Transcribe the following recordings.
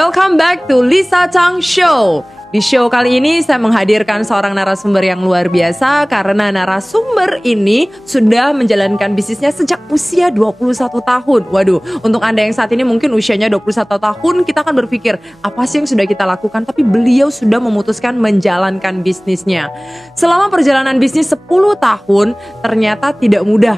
Welcome back to Lisa Chang Show. Di show kali ini saya menghadirkan seorang narasumber yang luar biasa karena narasumber ini sudah menjalankan bisnisnya sejak usia 21 tahun. Waduh, untuk Anda yang saat ini mungkin usianya 21 tahun, kita akan berpikir apa sih yang sudah kita lakukan, tapi beliau sudah memutuskan menjalankan bisnisnya. Selama perjalanan bisnis 10 tahun, ternyata tidak mudah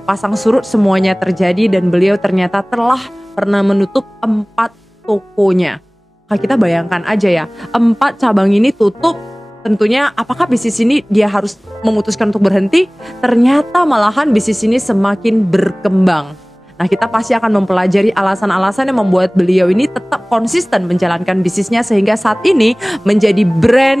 pasang surut semuanya terjadi dan beliau ternyata telah pernah menutup empat tokonya. Nah, kita bayangkan aja ya, empat cabang ini tutup. Tentunya apakah bisnis ini dia harus memutuskan untuk berhenti? Ternyata malahan bisnis ini semakin berkembang. Nah kita pasti akan mempelajari alasan-alasan yang membuat beliau ini tetap konsisten menjalankan bisnisnya sehingga saat ini menjadi brand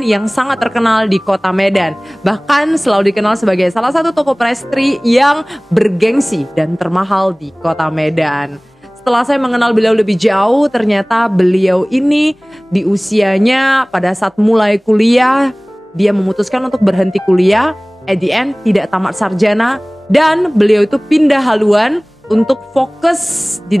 yang sangat terkenal di kota Medan. Bahkan selalu dikenal sebagai salah satu toko pastry yang bergengsi dan termahal di kota Medan. Setelah saya mengenal beliau lebih jauh, ternyata beliau ini di usianya pada saat mulai kuliah, dia memutuskan untuk berhenti kuliah, at the end tidak tamat sarjana, dan beliau itu pindah haluan untuk fokus di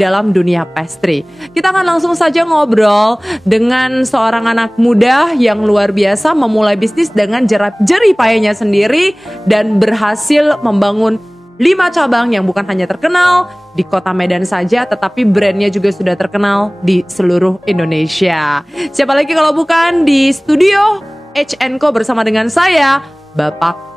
dalam dunia pastry. Kita akan langsung saja ngobrol dengan seorang anak muda yang luar biasa memulai bisnis dengan jerat jerih payahnya sendiri dan berhasil membangun lima cabang yang bukan hanya terkenal di kota Medan saja, tetapi brandnya juga sudah terkenal di seluruh Indonesia. Siapa lagi kalau bukan di studio HNCO bersama dengan saya, Bapak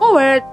Howard.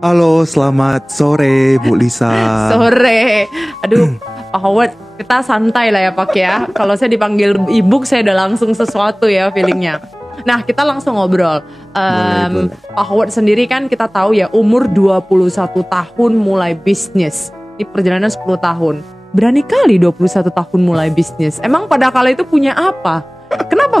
Halo, selamat sore Bu Lisa. Sore. Aduh, Pak Howard, kita santai lah ya Pak ya. Kalau saya dipanggil ibu, saya udah langsung sesuatu ya feelingnya. Nah, kita langsung ngobrol. Um, boleh, Pak Howard sendiri kan kita tahu ya umur 21 tahun mulai bisnis. Ini perjalanan 10 tahun. Berani kali 21 tahun mulai bisnis. Emang pada kala itu punya apa? Kenapa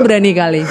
berani kali?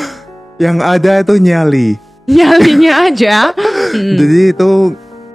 Yang ada itu nyali. Nyalinya aja. hmm. Jadi itu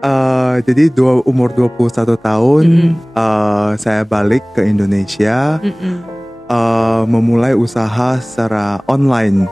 uh, jadi dua umur 21 tahun mm uh, saya balik ke Indonesia. Mm -mm uh, memulai usaha secara online.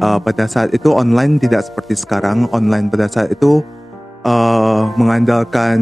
Uh, pada saat itu online tidak seperti sekarang. Online pada saat itu uh, mengandalkan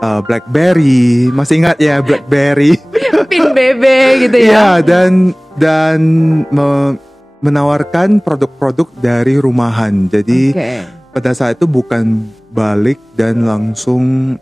uh, BlackBerry. Masih ingat ya BlackBerry? Pin BB gitu ya. Iya dan dan me menawarkan produk-produk dari rumahan. Jadi okay. pada saat itu bukan balik dan langsung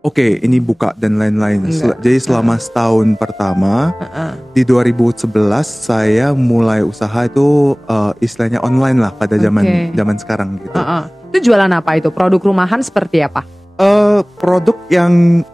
oke okay, ini buka dan lain-lain. Sel jadi selama setahun pertama uh -uh. di 2011 saya mulai usaha itu uh, istilahnya online lah pada zaman okay. zaman sekarang gitu. Uh -uh. Itu jualan apa itu? Produk rumahan seperti apa? Uh, produk yang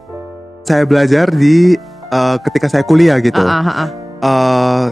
saya belajar di uh, ketika saya kuliah gitu. Uh -uh. Uh,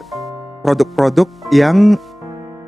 produk-produk yang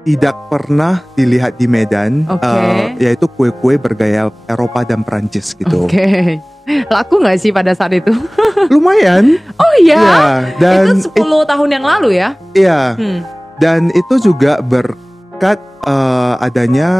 tidak pernah dilihat di Medan, okay. uh, yaitu kue-kue bergaya Eropa dan Prancis gitu. Oke. Okay. Laku nggak sih pada saat itu? Lumayan. Oh iya. Ya, dan itu 10 it, tahun yang lalu ya? Iya. Hmm. Dan itu juga berkat uh, adanya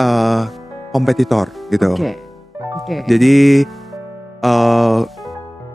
uh, kompetitor gitu. Oke. Okay. Okay. Jadi uh,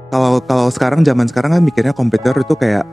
kalau kalau sekarang zaman sekarang kan mikirnya kompetitor itu kayak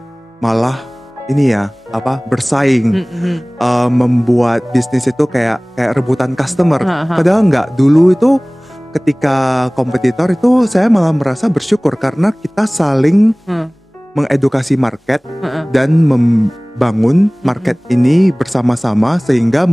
malah ini ya apa bersaing mm -hmm. uh, membuat bisnis itu kayak kayak rebutan customer. Uh -huh. Padahal nggak dulu itu ketika kompetitor itu saya malah merasa bersyukur karena kita saling hmm. mengedukasi market hmm. dan membangun market hmm. ini bersama-sama sehingga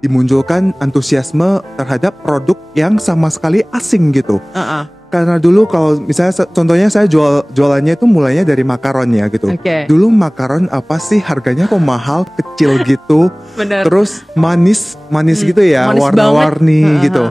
dimunculkan antusiasme terhadap produk yang sama sekali asing gitu. Uh -uh. Karena dulu kalau misalnya contohnya saya jual jualannya itu mulainya dari makaron ya gitu. Okay. Dulu makaron apa sih harganya kok mahal kecil gitu. Bener. Terus manis manis hmm. gitu ya warna-warni gitu.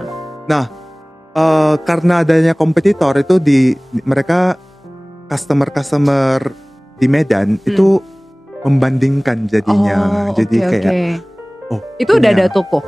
Nah uh, karena adanya kompetitor itu di, mereka customer-customer di Medan hmm. itu membandingkan jadinya. Oh, Jadi okay, kayak okay. oh, itu punya. udah ada toko?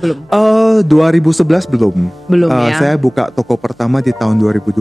Belum. Uh, eh, 2011 belum. Belum uh, ya. Saya buka toko pertama di tahun 2012.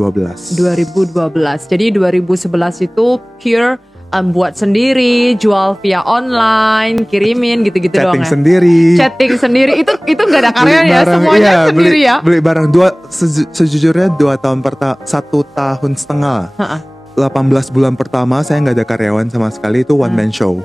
2012. Jadi 2011 itu pure um, buat sendiri, jual via online, kirimin gitu-gitu doang ya. sendiri. Chatting sendiri. Itu itu nggak ada karya ya, semuanya iya, sendiri beli, ya. Beli barang dua seju, sejujurnya dua tahun pertama satu tahun setengah. Ha -ha. 18 bulan pertama saya nggak ada karyawan sama sekali itu one man show.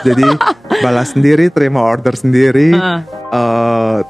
Jadi balas sendiri, terima order sendiri. Uh. Uh,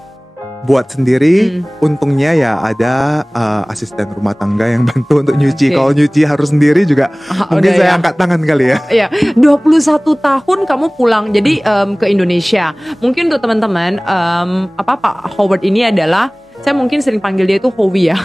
buat sendiri. Hmm. Untungnya ya ada uh, asisten rumah tangga yang bantu untuk nyuci. Okay. Kalau nyuci harus sendiri juga ah, mungkin saya ya. angkat tangan kali ya. Iya, 21 tahun kamu pulang jadi um, ke Indonesia. Mungkin untuk teman-teman um, apa Pak Howard ini adalah saya mungkin sering panggil dia itu Howie ya.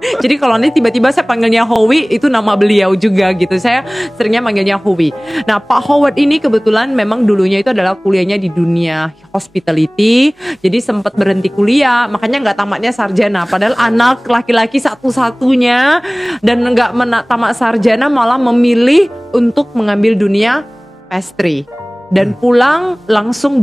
Jadi kalau nanti tiba-tiba saya panggilnya Howie itu nama beliau juga gitu. Saya seringnya manggilnya Howie. Nah Pak Howard ini kebetulan memang dulunya itu adalah kuliahnya di dunia hospitality. Jadi sempat berhenti kuliah, makanya nggak tamatnya sarjana. Padahal anak laki-laki satu-satunya dan nggak tamat sarjana malah memilih untuk mengambil dunia pastry dan pulang langsung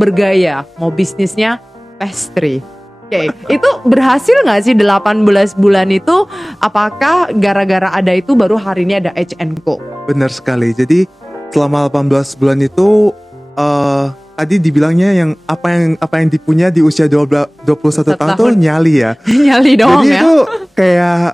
bergaya mau bisnisnya pastry. Oke, okay. itu berhasil nggak sih 18 bulan itu? Apakah gara-gara ada itu baru hari ini ada HNCO? Benar sekali. Jadi selama 18 bulan itu uh, tadi dibilangnya yang apa yang apa yang dipunya di usia 12, 21 tahun, tahun tuh nyali ya. nyali dong Jadi ya. itu kayak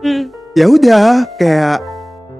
hmm. ya udah kayak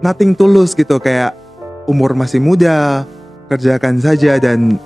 nothing tulus gitu kayak umur masih muda kerjakan saja dan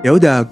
ya udah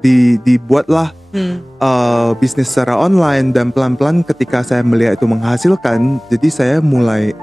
di dibuatlah hmm. uh, bisnis secara online dan pelan-pelan ketika saya melihat itu menghasilkan, jadi saya mulai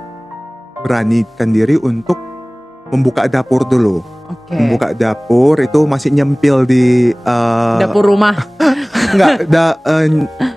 beranikan diri untuk membuka dapur dulu. Okay. Membuka dapur itu masih nyempil di uh, dapur rumah. Enggak, da, uh,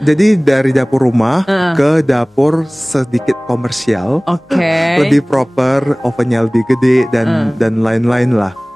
jadi dari dapur rumah uh. ke dapur sedikit komersial. Oke. Okay. lebih proper, ovennya lebih gede dan uh. dan lain-lain lah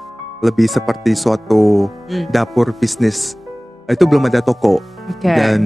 lebih seperti suatu hmm. dapur bisnis. Itu belum ada toko. Okay. Dan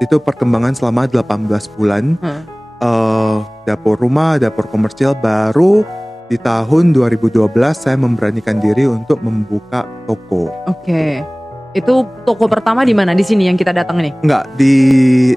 itu perkembangan selama 18 bulan. Hmm. Uh, dapur rumah, dapur komersial baru di tahun 2012 saya memberanikan diri untuk membuka toko. Oke. Okay. Itu toko pertama di mana? Di sini yang kita datang nih? Enggak, di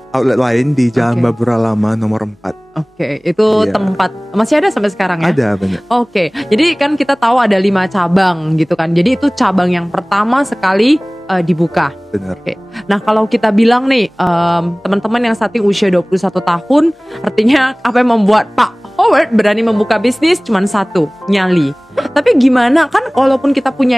outlet lain di Jalan okay. Babura Lama nomor 4. Oke, okay, itu yeah. tempat masih ada sampai sekarang ya? Ada, banyak. Oke. Okay. Jadi kan kita tahu ada lima cabang gitu kan. Jadi itu cabang yang pertama sekali uh, dibuka. Benar. Oke. Nah, kalau kita bilang nih um, teman-teman yang saat ini usia 21 tahun, artinya apa yang membuat Pak Howard berani membuka bisnis cuma satu, nyali. Tapi gimana kan walaupun kita punya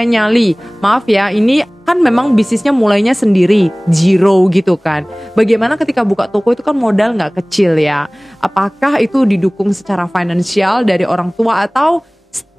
nyali, maaf ya, ini kan memang bisnisnya mulainya sendiri, zero gitu kan. Bagaimana ketika buka toko itu kan modal nggak kecil ya. Apakah itu didukung secara finansial dari orang tua atau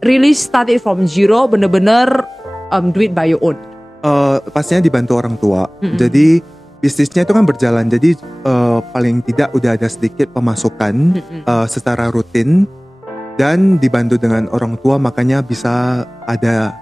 really started from zero, bener-bener um, do it by your own? Uh, pastinya dibantu orang tua. Mm -hmm. Jadi bisnisnya itu kan berjalan jadi uh, paling tidak udah ada sedikit pemasukan uh, secara rutin dan dibantu dengan orang tua makanya bisa ada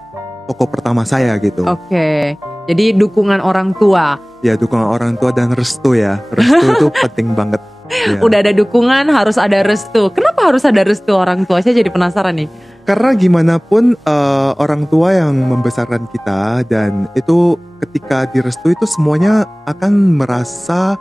toko pertama saya gitu. Oke. Okay. Jadi dukungan orang tua. Ya dukungan orang tua dan restu ya. Restu itu penting banget. Ya. Udah ada dukungan harus ada restu. Kenapa harus ada restu orang tua? Saya jadi penasaran nih. Karena gimana pun uh, orang tua yang membesarkan kita dan itu ketika direstui itu semuanya akan merasa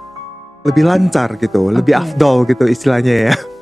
lebih lancar gitu, okay. lebih afdol gitu istilahnya ya.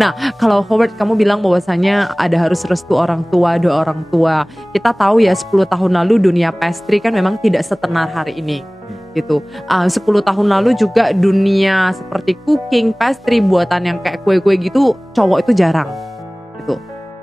Nah, kalau Howard kamu bilang bahwasanya ada harus restu orang tua, doa orang tua. Kita tahu ya 10 tahun lalu dunia pastry kan memang tidak setenar hari ini. Gitu. Uh, 10 tahun lalu juga dunia seperti cooking, pastry, buatan yang kayak kue-kue gitu, cowok itu jarang.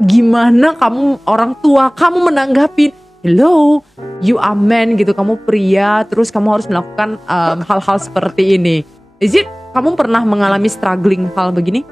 Gimana kamu orang tua kamu menanggapi hello, you are man gitu, kamu pria, terus kamu harus melakukan hal-hal um, seperti ini. Is it kamu pernah mengalami struggling hal begini?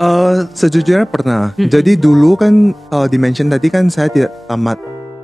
Uh, sejujurnya pernah. Hmm. Jadi dulu kan kalau uh, dimention tadi kan saya tidak tamat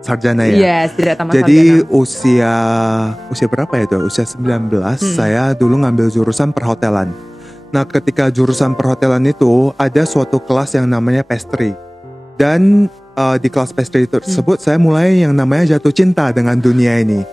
sarjana ya. Yes, tidak tamat Jadi sarjana. usia usia berapa ya itu? Usia 19 hmm. saya dulu ngambil jurusan perhotelan. Nah, ketika jurusan perhotelan itu ada suatu kelas yang namanya pastry. Dan uh, di kelas pastry tersebut hmm. saya mulai yang namanya jatuh cinta dengan dunia ini.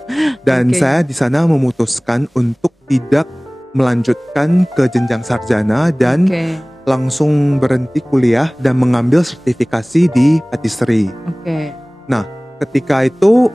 Dan okay. saya di sana memutuskan untuk tidak melanjutkan ke jenjang sarjana dan okay. langsung berhenti kuliah dan mengambil sertifikasi di patisserie. Okay. Nah, ketika itu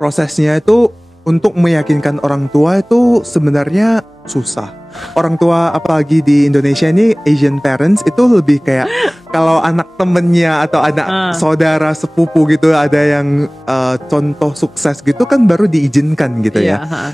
prosesnya itu untuk meyakinkan orang tua itu sebenarnya susah. Orang tua apalagi di Indonesia ini Asian parents itu lebih kayak kalau anak temennya atau anak uh. saudara sepupu gitu ada yang uh, contoh sukses gitu kan baru diizinkan gitu yeah, ya. Uh.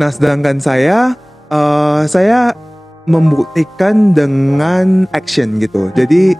Nah, sedangkan saya uh, saya membuktikan dengan action gitu. Jadi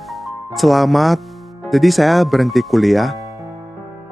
selama jadi saya berhenti kuliah,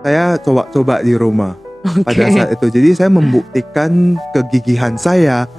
saya coba-coba di rumah okay. pada saat itu. Jadi saya membuktikan kegigihan saya,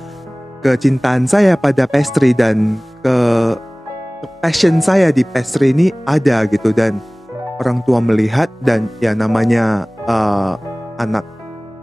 kecintaan saya pada pastry dan ke passion saya di pastry ini ada gitu dan orang tua melihat dan ya namanya uh, anak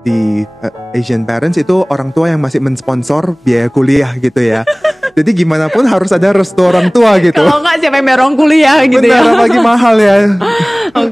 di uh, Asian parents itu orang tua yang masih mensponsor biaya kuliah gitu ya. Jadi gimana pun harus ada restu orang tua gitu. Kalau nggak siapa yang merong kuliah gitu Benar, ya. lagi mahal ya. Oke.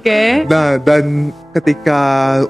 Okay. Nah dan ketika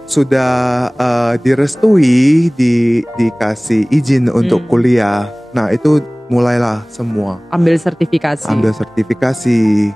sudah uh, direstui, di dikasih izin untuk hmm. kuliah, nah itu mulailah semua. Ambil sertifikasi. Ambil sertifikasi,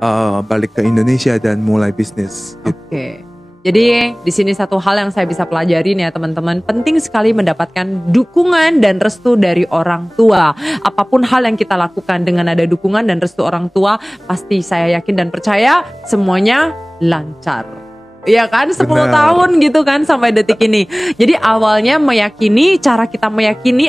uh, balik ke Indonesia dan mulai bisnis. Oke. Okay. Jadi di sini satu hal yang saya bisa pelajari nih ya teman-teman, penting sekali mendapatkan dukungan dan restu dari orang tua. Apa pun hal yang kita lakukan dengan ada dukungan dan restu orang tua, pasti saya yakin dan percaya semuanya lancar. Iya kan 10 Benar. tahun gitu kan sampai detik ini. Jadi awalnya meyakini cara kita meyakini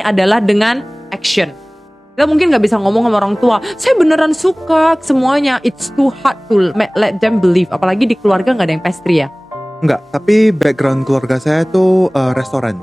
adalah dengan action. Kita mungkin nggak bisa ngomong sama orang tua, saya beneran suka semuanya. It's too hard to let them believe. Apalagi di keluarga nggak ada yang pastry ya. Enggak, tapi background keluarga saya tuh uh, restoran.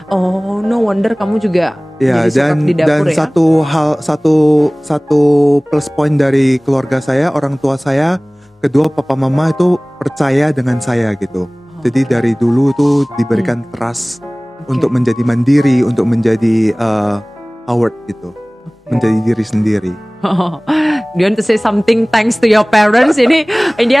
Oh, no wonder kamu juga ya, dan, di dapur dan ya. satu hal satu satu plus point dari keluarga saya, orang tua saya, kedua papa mama itu percaya dengan saya gitu. Oh, Jadi dari dulu tuh diberikan hmm. trust okay. untuk menjadi mandiri, untuk menjadi uh, Howard gitu. Okay. Menjadi diri sendiri. Oh, do you want to say something thanks to your parents? Ini dia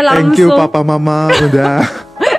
langsung. Thank you papa mama udah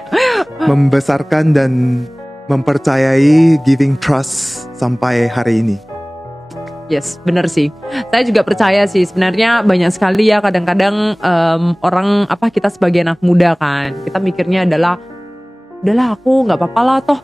membesarkan dan mempercayai giving trust sampai hari ini. Yes, benar sih. Saya juga percaya sih sebenarnya banyak sekali ya kadang-kadang um, orang apa kita sebagai anak muda kan kita mikirnya adalah udahlah aku nggak apa-apa lah toh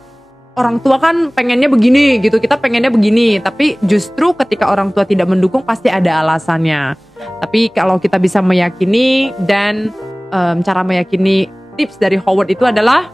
orang tua kan pengennya begini gitu kita pengennya begini tapi justru ketika orang tua tidak mendukung pasti ada alasannya. Tapi kalau kita bisa meyakini dan um, cara meyakini tips dari Howard itu adalah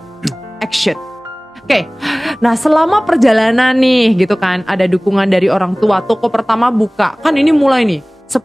action. Oke, okay. nah selama perjalanan nih gitu kan ada dukungan dari orang tua, toko pertama buka, kan ini mulai nih 10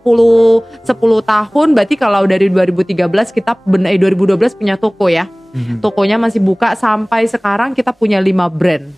10 tahun berarti kalau dari 2013 kita benar eh 2012 punya toko ya. Mm-hmm. Tokonya masih buka sampai sekarang kita punya 5 brand.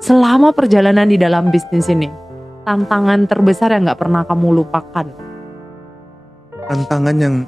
Selama perjalanan di dalam bisnis ini, tantangan terbesar yang nggak pernah kamu lupakan. Tantangan yang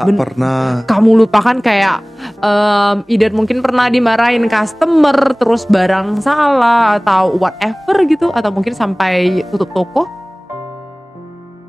ben, pernah kamu lupakan kayak um, either mungkin pernah dimarahin customer terus barang salah atau whatever gitu atau mungkin sampai tutup toko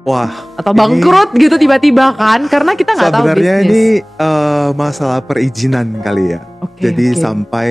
Wah, atau bangkrut ini, gitu tiba-tiba kan? Karena kita nggak tahu Sebenarnya ini uh, masalah perizinan kali ya. Okay, Jadi okay. sampai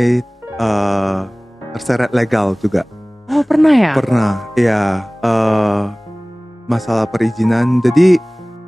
uh, terseret legal juga. Oh pernah ya? Pernah, ya. Uh, masalah perizinan. Jadi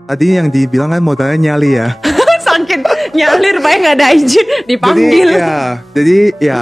Tadi yang dibilang kan modalnya nyali ya. Saking nyalir pak nggak ada izin dipanggil. Jadi ya, jadi ya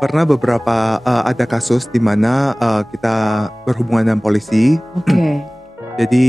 pernah beberapa uh, ada kasus di mana uh, kita berhubungan dengan polisi. Oke. Okay. jadi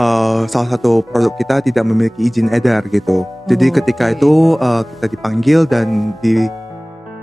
uh, salah satu produk kita tidak memiliki izin edar gitu. Jadi oh, ketika okay. itu uh, kita dipanggil dan di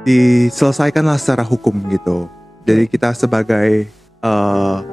diselesaikanlah secara hukum gitu. Jadi kita sebagai uh,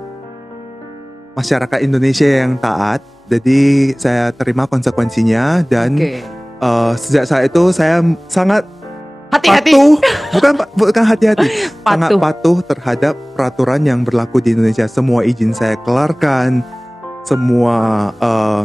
masyarakat Indonesia yang taat jadi saya terima konsekuensinya dan okay. uh, eh, sejak saat itu saya sangat hati-hati. Patuh, bukan bukan hati-hati, sangat patuh terhadap peraturan yang berlaku di Indonesia. Semua izin saya kelarkan, semua uh,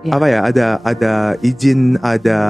ya. apa ya ada ada izin ada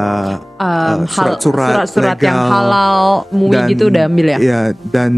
um, surat-surat surat, yang halal MUI gitu udah ambil ya. Ya dan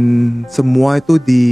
semua itu di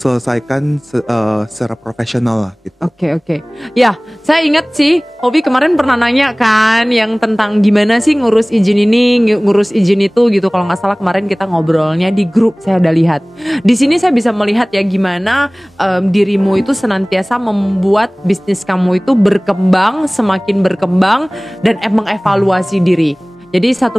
selesaikan uh, secara profesional lah gitu. Oke okay, oke. Okay. Ya, saya ingat sih Hobi kemarin pernah nanya kan yang tentang gimana sih ngurus izin ini, ngurus izin itu gitu. Kalau nggak salah kemarin kita ngobrolnya di grup saya udah lihat. Di sini saya bisa melihat ya gimana um, dirimu itu senantiasa membuat bisnis kamu itu berkembang, semakin berkembang dan emang evaluasi diri. Jadi satu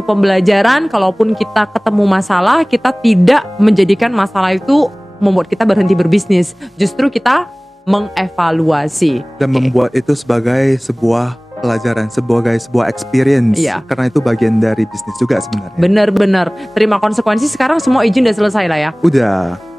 pembelajaran, kalaupun kita ketemu masalah, kita tidak menjadikan masalah itu membuat kita berhenti berbisnis. Justru kita mengevaluasi dan okay. membuat itu sebagai sebuah pelajaran, sebagai sebuah experience. Iya. Karena itu bagian dari bisnis juga sebenarnya. Bener-bener. Terima konsekuensi sekarang semua izin udah selesai lah ya. Udah.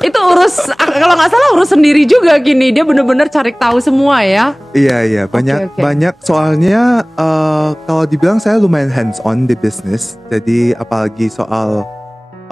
itu urus kalau nggak salah urus sendiri juga gini dia bener-bener cari tahu semua ya iya iya banyak okay, okay. banyak soalnya uh, kalau dibilang saya lumayan hands on di bisnis jadi apalagi soal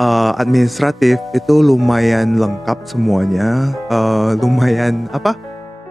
uh, administratif itu lumayan lengkap semuanya uh, lumayan apa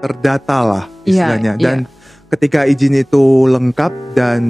terdata lah iya, istilahnya yeah, dan yeah. ketika izin itu lengkap dan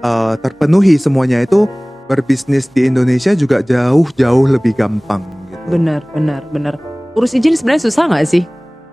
uh, terpenuhi semuanya itu berbisnis di Indonesia juga jauh-jauh lebih gampang Benar, benar, benar. Urus izin sebenarnya susah nggak sih?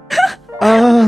Uh.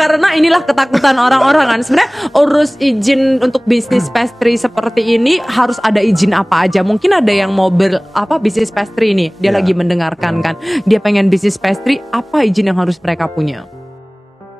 Karena inilah ketakutan orang-orang kan. Sebenarnya urus izin untuk bisnis pastry seperti ini harus ada izin apa aja. Mungkin ada yang mau ber apa bisnis pastry ini, dia yeah. lagi mendengarkan kan. Dia pengen bisnis pastry, apa izin yang harus mereka punya?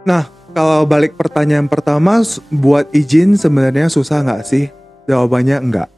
Nah, kalau balik pertanyaan pertama, buat izin sebenarnya susah nggak sih? Jawabannya enggak.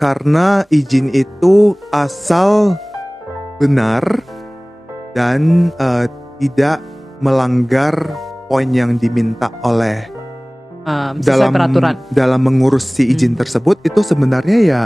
Karena izin itu asal benar dan uh, tidak melanggar poin yang diminta oleh um, dalam peraturan. dalam mengurus si izin hmm. tersebut itu sebenarnya ya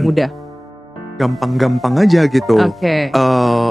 mudah gampang-gampang aja gitu okay. uh, eh,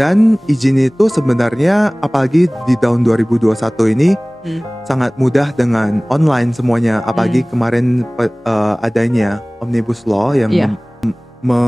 dan izin itu sebenarnya apalagi di tahun 2021 ini hmm. sangat mudah dengan online semuanya apalagi hmm. kemarin uh, adanya omnibus law yang yeah. me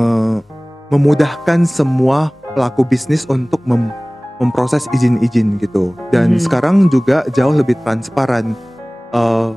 memudahkan semua pelaku bisnis untuk mem memproses izin-izin gitu. Dan hmm. sekarang juga jauh lebih transparan. Uh,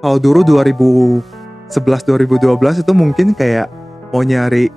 kalau dulu 2011 2012 itu mungkin kayak mau nyari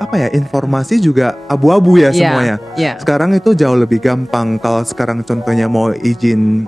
apa ya informasi juga abu-abu ya yeah, semuanya. Yeah. Sekarang itu jauh lebih gampang. Kalau sekarang contohnya mau izin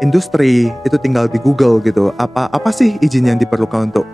industri itu tinggal di Google gitu. Apa apa sih izin yang diperlukan untuk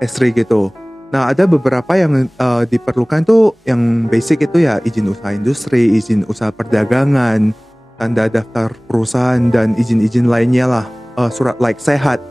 istri gitu. Nah, ada beberapa yang uh, diperlukan tuh yang basic itu ya izin usaha industri, izin usaha perdagangan, tanda daftar perusahaan dan izin-izin lainnya lah, uh, surat like sehat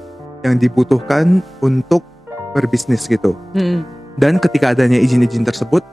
yang dibutuhkan untuk berbisnis gitu. Hmm. Dan ketika adanya izin-izin tersebut,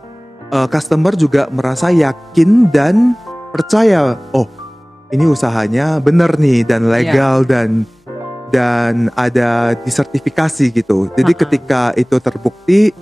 uh, customer juga merasa yakin dan percaya, oh ini usahanya benar nih dan legal yeah. dan dan ada disertifikasi gitu. Jadi uh-huh. ketika itu terbukti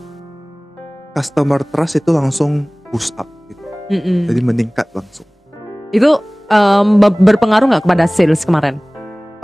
customer trust itu langsung boost up gitu. Mm-mm. Jadi meningkat langsung. Itu um, berpengaruh nggak kepada sales kemarin?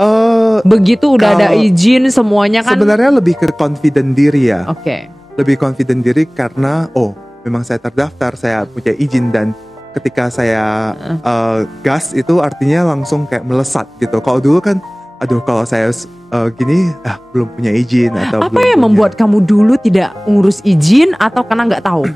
Uh, Begitu udah ada izin semuanya kan? Sebenarnya lebih ke confident diri ya. Oke. Okay. Lebih confident diri karena oh memang saya terdaftar, saya punya izin dan ketika saya uh. Uh, gas itu artinya langsung kayak melesat gitu. Kalau dulu kan aduh kalau saya uh, gini ah belum punya izin atau apa yang punya. membuat kamu dulu tidak ngurus izin atau karena nggak tahu?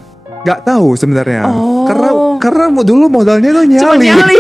Nggak tahu sebenarnya. Oh. karena karena dulu modalnya tuh nyali Cuma nyali.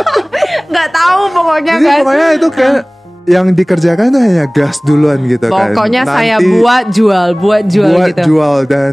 nggak tahu pokoknya Jadi kan. pokoknya itu kayak yang dikerjakan tuh hanya gas duluan gitu pokoknya kan. Pokoknya saya buat jual buat jual buat gitu. jual dan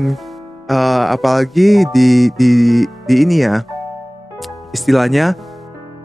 uh, apalagi di di di ini ya istilahnya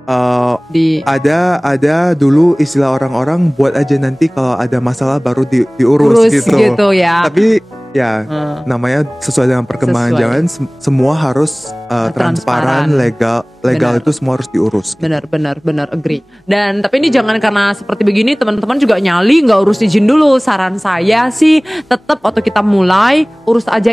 uh, di ada ada dulu istilah orang-orang buat aja nanti kalau ada masalah baru di, diurus Urus gitu. gitu ya. Tapi ya hmm. namanya sesuai dengan perkembangan zaman semua harus uh, transparan, transparan, legal, legal benar. itu semua harus diurus. Gitu. Benar, benar, benar, agree. Dan tapi ini jangan karena seperti begini teman-teman juga nyali nggak urus izin dulu. Saran saya sih tetap waktu kita mulai urus aja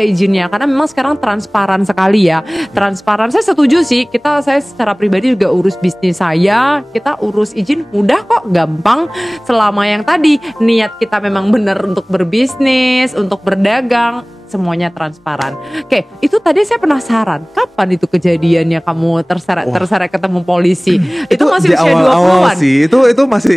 izinnya karena memang sekarang transparan sekali ya. Transparan. Saya setuju sih. Kita saya secara pribadi juga urus bisnis saya. Kita urus izin mudah kok, gampang. Selama yang tadi niat kita memang benar untuk berbisnis, untuk berdagang dagang, semuanya transparan. Oke, itu tadi saya penasaran, kapan itu kejadiannya kamu terseret oh. terseret ketemu polisi? itu, itu masih di usia awal, awal sih. Itu itu masih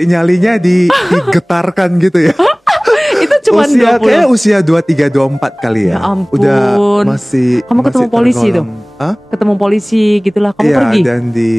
nyalinya di digetarkan gitu ya. itu cuma usia 20. kayak usia 23 24 kali ya. Ya ampun. Udah masih Kamu masih ketemu polisi tuh? Hah? Ketemu polisi gitulah kamu ya, pergi. dan di,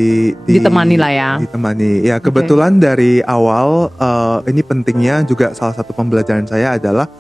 di ditemani lah ya. Ditemani. Ya, kebetulan okay. dari awal uh, ini pentingnya juga salah satu pembelajaran saya adalah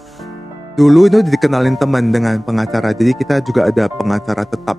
dulu itu dikenalin teman dengan pengacara jadi kita juga ada pengacara tetap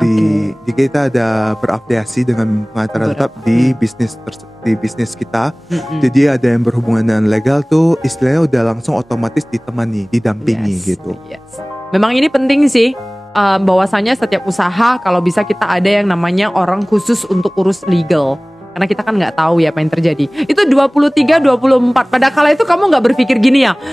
di, okay. di kita ada berafiliasi dengan pengacara tetap di bisnis di bisnis kita mm-hmm. jadi ada yang berhubungan dengan legal tuh istilahnya udah langsung otomatis ditemani didampingi yes, gitu yes. memang ini penting sih um, bahwasanya setiap usaha kalau bisa kita ada yang namanya orang khusus untuk urus legal karena kita kan nggak tahu ya apa yang terjadi. Itu 23, 24. Pada kala itu kamu nggak berpikir gini ya,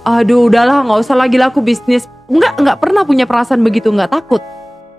aduh udahlah nggak usah lagi laku bisnis. Nggak, nggak pernah punya perasaan begitu, nggak takut.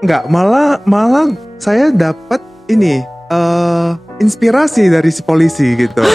Enggak, malah malah saya dapat ini uh, inspirasi dari si polisi gitu.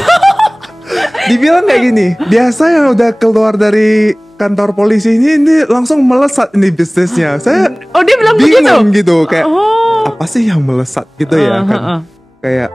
Dibilang kayak gini, biasa yang udah keluar dari kantor polisi ini ini langsung melesat ini bisnisnya. Saya Oh, dia bilang bingung begitu. gitu kayak oh. apa sih yang melesat gitu ya Uh, kan. uh, uh. Kayak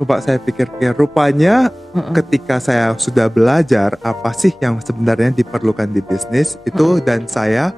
coba saya pikir-pikir rupanya Uh-uh. ketika saya sudah belajar apa sih yang sebenarnya diperlukan di bisnis itu dan saya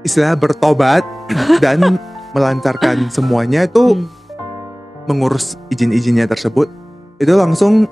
istilah bertobat dan melancarkan semuanya itu Hmm. mengurus izin-izinnya tersebut itu langsung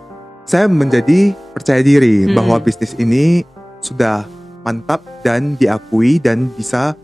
saya menjadi percaya diri Hmm. bahwa bisnis ini sudah mantap dan diakui dan bisa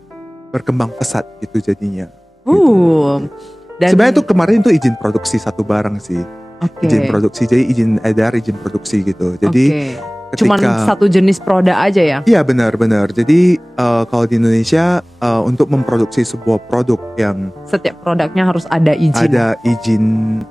berkembang pesat gitu jadinya. Uh. Dan Sebenarnya tuh kemarin tuh izin produksi satu barang sih, Oke. izin produksi jadi izin edar, izin produksi gitu. Jadi. Cuman ketika satu jenis produk aja ya. Iya benar-benar. Jadi eh, kalau di Indonesia eh, untuk memproduksi sebuah produk yang Setiap produknya harus ada izin. ada izin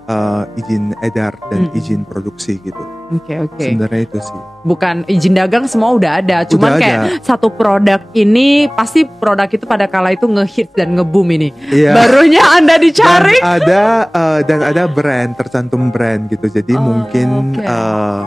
eh, izin edar dan Mm. izin produksi gitu. Oke oke. Sebenarnya itu sih. Bukan izin dagang semua udah ada. Udah Cuman kayak satu produk ini pasti produk itu pada kala itu ngehits dan ngeboom ini. Iya. Barunya anda Dan dicari. ada eh, dan ada brand tercantum brand gitu. Jadi Oh, mungkin oke. eh,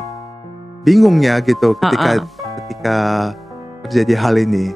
bingung ya gitu ketika Ah, ketika terjadi hal ini.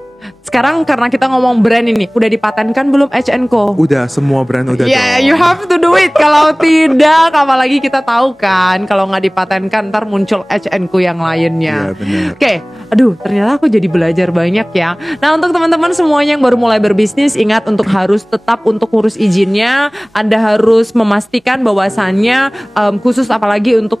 Sekarang karena kita ngomong brand ini, udah dipatenkan belum H&Co? Udah semua brand udah Yeah, dong. you have to do it. Kalau tidak, apalagi kita tahu kan, kalau nggak dipatenkan, ntar muncul H&Co yang lainnya. Iya benar. Oke, aduh ternyata aku jadi belajar banyak ya. Nah untuk teman-teman semuanya yang baru mulai berbisnis, ingat untuk harus tetap untuk ngurus izinnya. Anda harus memastikan bahwasannya em, khusus apalagi untuk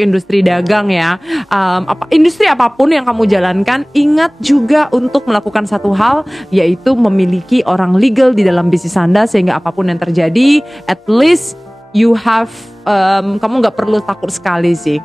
industri dagang ya. Em, apa industri apa pun yang kamu jalankan, ingat juga untuk melakukan satu hal, yaitu memiliki orang legal di dalam bisnis Anda sehingga apa pun yang terjadi, at least you have em, kamu nggak perlu takut sekali sih.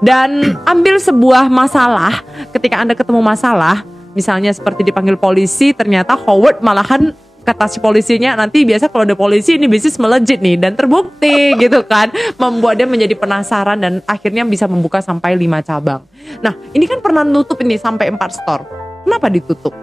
Dan ambil sebuah masalah ketika Anda ketemu masalah, misalnya seperti dipanggil polisi, ternyata Howard malahan kata si polisinya nanti biasa kalau ada polisi ini bisnis melejit nih dan terbukti gitu kan membuat dia menjadi penasaran dan akhirnya bisa membuka sampai 5 cabang. Nah ini kan pernah nutup ini sampai 4 store. Kenapa ditutup?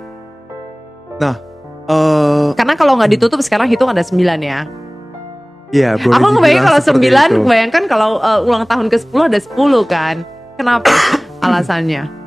Eh, Karena kalau nggak ditutup sekarang hitung ada 9 ya. Iya, boleh Aku ngebayang dibilang kalau seperti 9, itu. bayangkan kalau uh, ulang tahun ke 10 ada 10 kan. Kenapa alasannya?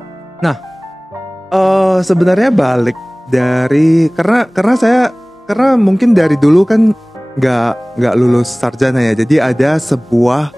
Eh sebenarnya balik dari karena karena saya karena mungkin dari dulu kan nggak nggak lulus sarjana ya jadi ada sebuah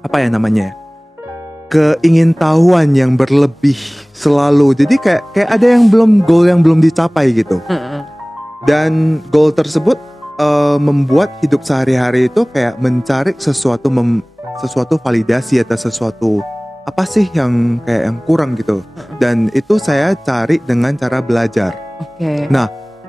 apa ya namanya keingintahuan yang berlebih selalu jadi kayak kayak ada yang belum goal yang belum dicapai gitu dan goal tersebut eh, membuat hidup sehari-hari itu kayak mencari sesuatu mem- sesuatu validasi atau sesuatu apa sih yang kayak yang kurang gitu dan itu saya cari dengan cara belajar Oke.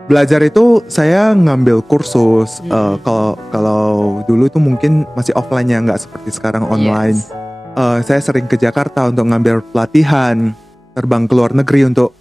belajar itu saya ngambil kursus Hmm. eh, kalau kalau dulu itu mungkin masih offline ya nggak seperti sekarang online Yes. Eh, saya sering ke Jakarta untuk ngambil pelatihan terbang ke luar negeri untuk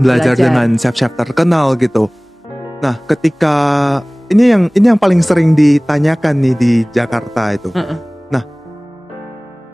belajar, Belajar. dengan chef-chef terkenal gitu. Nah, ketika ini yang ini yang paling sering ditanyakan nih di Jakarta itu. Heeh. Nah,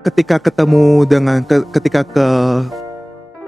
ketika ketemu dengan ke- ketika ke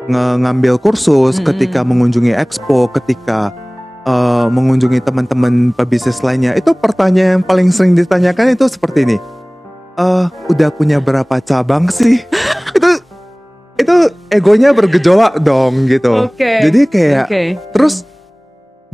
nge- ngambil kursus, Mm-mm. ketika mengunjungi expo, ketika eh, mengunjungi teman-teman pebisnis lainnya, itu pertanyaan yang paling sering ditanyakan itu seperti ini. Eh, udah punya berapa cabang sih? itu itu egonya bergejolak dong gitu. Oke. Jadi kayak Oke. terus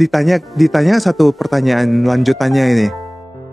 ditanya ditanya satu pertanyaan lanjutannya ini.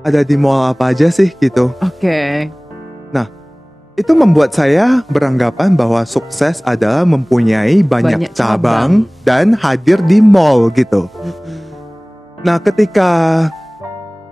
Ada di mall apa aja sih gitu. Oke. Itu membuat saya beranggapan bahwa sukses adalah mempunyai banyak, Banyak cabang, dan hadir di mall gitu. Nah, ketika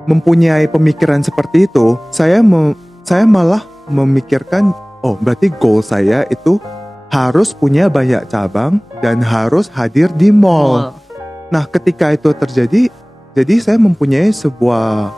mempunyai pemikiran seperti itu, saya me- saya malah memikirkan, oh berarti goal saya itu harus punya banyak cabang dan harus hadir di mall. Mall. Nah, ketika itu terjadi, jadi saya mempunyai sebuah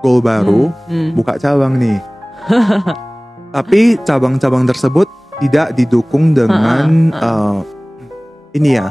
goal baru, Hmm, hmm. buka cabang nih. Tapi cabang-cabang tersebut tidak didukung dengan eh, ini ya,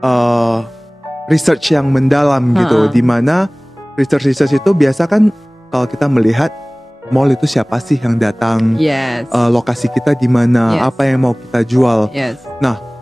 eh, research yang mendalam gitu, di mana research-research itu biasa kan kalau kita melihat mall itu siapa sih yang datang, Yes. eh, lokasi kita di mana, Yes. apa yang mau kita jual. yes.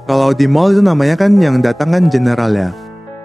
Kalau di mall itu namanya kan yang datang kan general ya.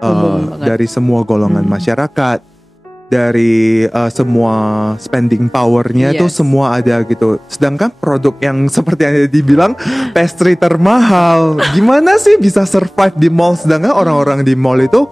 Uh, dari semua golongan hmm. masyarakat dari uh, semua spending powernya itu semua ada gitu. Sedangkan produk yang seperti yang dibilang pastry termahal, gimana sih bisa survive di mall? Sedangkan orang-orang di mall itu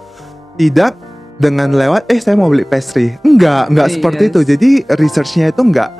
tidak dengan lewat eh saya mau beli pastry. Enggak, enggak yes. seperti itu. Jadi researchnya itu enggak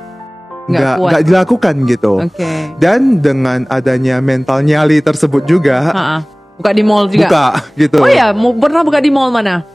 enggak enggak dilakukan gitu. Okay. Dan dengan adanya mental nyali tersebut juga. Ha -ha. Buka di mall juga. Buka gitu. Oh ya, pernah buka di mall mana?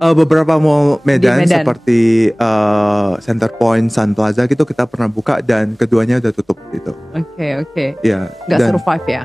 uh, beberapa mall Medan, Medan. seperti uh, Center Point, Sun Plaza gitu kita pernah buka dan keduanya udah tutup gitu. Oke okay, oke. Okay. Iya. Gak dan, survive ya?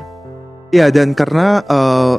Iya dan karena uh,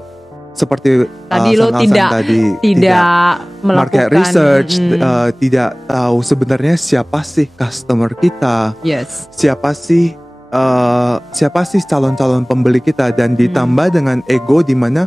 seperti tadi uh, lo tidak tadi, tidak, tidak melakukan market research, hmm. uh, tidak tahu sebenarnya siapa sih customer kita, yes. siapa sih uh, siapa sih calon-calon pembeli kita dan ditambah hmm. dengan ego di mana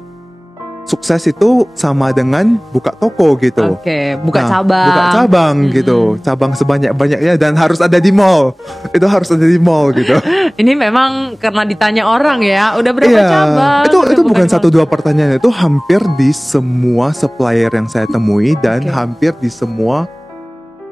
sukses itu sama dengan buka toko gitu. Oke, okay, buka nah, cabang. Buka cabang hmm. gitu. Cabang sebanyak-banyaknya dan harus ada di mall. Itu harus ada di mall gitu. Ini memang karena ditanya orang ya, udah berapa iya, cabang? Itu itu bukan satu dua pertanyaan, itu hampir di semua supplier yang saya temui dan okay. hampir di semua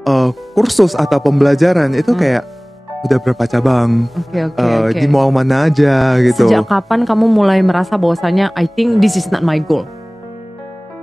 uh, kursus atau pembelajaran itu hmm. kayak udah berapa cabang, okay, okay, uh, okay. di mall mana aja gitu. Sejak kapan kamu mulai merasa bahwasanya I think this is not my goal?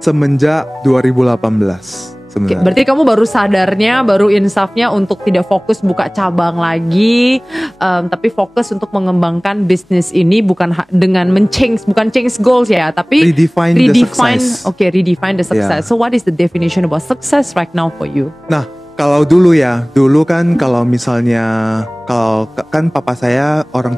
Semenjak 2018. Oke, berarti kamu baru sadarnya, baru insafnya untuk tidak fokus buka cabang lagi, um, tapi fokus untuk mengembangkan bisnis ini bukan dengan menchange, bukan change goals ya, tapi redefine, redefine the success. Oke, okay, redefine the success. Yeah. So what is the definition about success right now for you? Nah, kalau dulu ya, dulu kan kalau misalnya kalau kan papa saya orang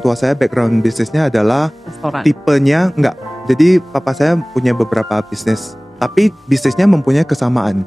tua saya background bisnisnya adalah Restoran. tipenya enggak. Jadi papa saya punya beberapa bisnis, tapi bisnisnya mempunyai kesamaan.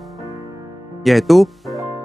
Yaitu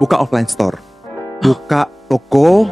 buka offline store. Buka toko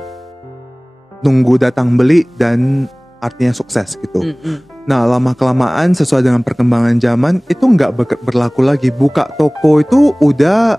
nunggu datang beli dan artinya sukses gitu. Mm -hmm. Nah, lama kelamaan sesuai dengan perkembangan zaman itu nggak berlaku lagi. Buka toko itu udah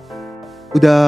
udah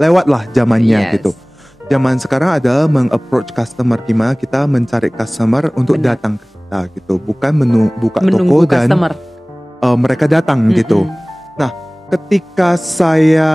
lewat lah zamannya yes. gitu. Zaman sekarang adalah mengapproach customer gimana kita mencari customer untuk Benar. datang ke kita gitu, bukan menu, buka Menunggu toko dan uh, mereka datang mm -hmm. gitu. Nah, ketika saya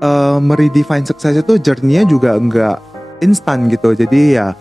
uh, meredefine sukses itu journey-nya juga enggak instan gitu. Jadi ya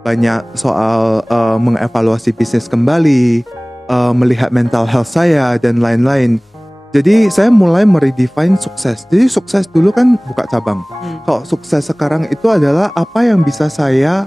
banyak soal uh, mengevaluasi bisnis kembali, uh, melihat mental health saya dan lain-lain. Jadi saya mulai meredefine sukses. Jadi sukses dulu kan buka cabang. Hmm. Kalau sukses sekarang itu adalah apa yang bisa saya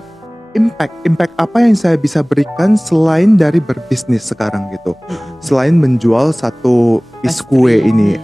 impact, impact apa yang saya bisa berikan selain dari berbisnis sekarang gitu. Hmm. Selain menjual satu piece kue ini,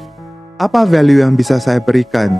apa value yang bisa saya berikan?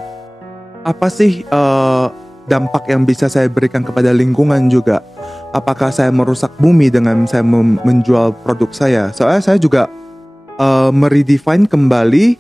Apa sih uh, dampak yang bisa saya berikan kepada lingkungan juga? Apakah saya merusak bumi dengan saya menjual produk saya? Soalnya saya juga uh, meredefine kembali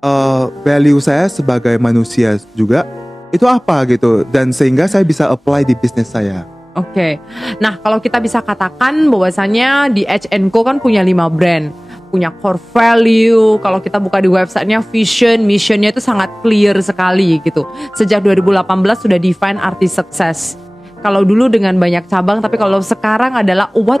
uh, value saya sebagai manusia juga itu apa gitu dan sehingga saya bisa apply di bisnis saya. Oke, okay. nah kalau kita bisa katakan bahwasanya di H&Co kan punya lima brand, punya core value. Kalau kita buka di websitenya vision, missionnya itu sangat clear sekali gitu. Sejak 2018 sudah define arti sukses. Kalau dulu dengan banyak cabang, tapi kalau sekarang adalah what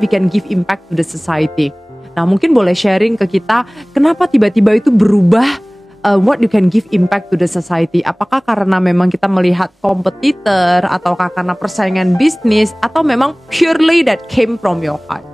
we can give impact to the society. Nah, mungkin boleh sharing ke kita kenapa tiba-tiba itu berubah uh, what you can give impact to the society? Apakah karena memang kita melihat kompetitor ataukah karena persaingan bisnis atau memang purely that came from your heart?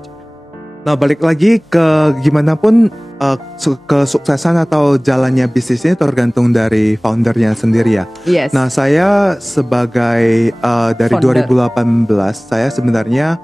Nah, balik lagi ke gimana pun uh, kesuksesan atau jalannya bisnisnya tergantung dari foundernya sendiri ya. Yes. Nah, saya sebagai uh, dari Founder. 2018 saya sebenarnya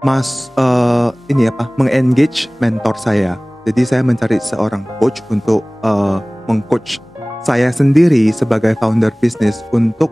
mas uh, ini apa mengengage mentor saya. Jadi saya mencari seorang coach untuk uh, mengcoach saya sendiri sebagai founder bisnis untuk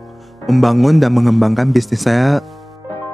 membangun dan mengembangkan bisnis saya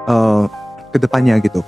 uh, ke depannya gitu.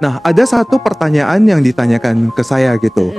Nah, ada satu pertanyaan yang ditanyakan ke saya gitu.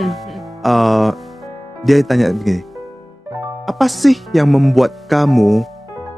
Uh, dia ditanya begini, apa sih yang membuat kamu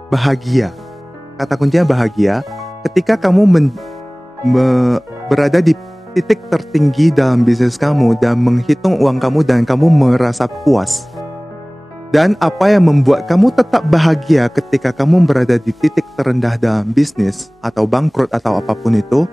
bahagia? Kata kuncinya bahagia ketika kamu men me, berada di titik tertinggi dalam bisnis kamu dan menghitung uang kamu dan kamu merasa puas. Dan apa yang membuat kamu tetap bahagia ketika kamu berada di titik terendah dalam bisnis atau bangkrut atau apa pun itu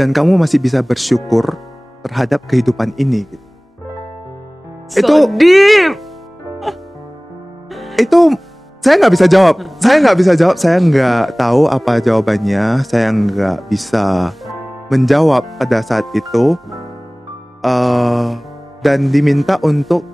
dan kamu masih bisa bersyukur terhadap kehidupan ini gitu. so itu deep. Itu saya nggak bisa jawab. Saya nggak bisa jawab. Saya nggak tahu apa jawabannya. Saya nggak bisa menjawab pada saat itu. Uh, dan diminta untuk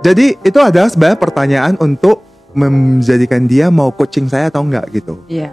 jadi itu adalah sebenarnya pertanyaan untuk menjadikan dia mau coaching saya atau enggak gitu. Iya. Yeah.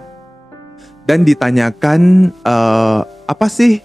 Dan ditanyakan uh, apa sih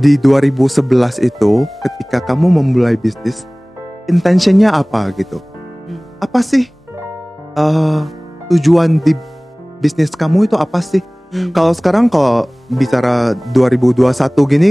di 2011 itu ketika kamu memulai bisnis intentionnya apa gitu? Hmm. Apa sih uh, tujuan di bisnis kamu itu apa sih? Hmm. Kalau sekarang kalau bicara 2021 gini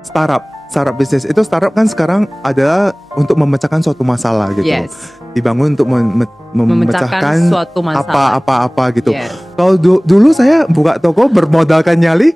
startup startup bisnis itu startup kan sekarang adalah untuk memecahkan suatu masalah gitu. Yes. Dibangun untuk mem memecahkan suatu masalah. apa-apa-apa gitu. Yes. Kalau du dulu saya buka toko bermodalkan nyali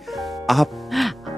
ap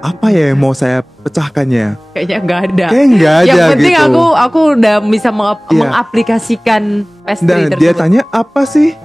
apa ya yang mau saya pecahkannya? Kayaknya nggak ada. Kayak nggak ada Yang penting gitu. aku aku udah bisa meng yeah. mengaplikasikan pastry Dan tersebut. dia tanya apa sih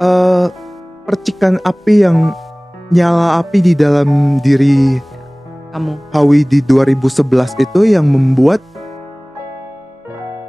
uh, percikan api yang nyala api di dalam diri kamu? Hawi di 2011 itu yang membuat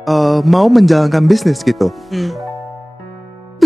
uh, mau menjalankan bisnis gitu. Hmm.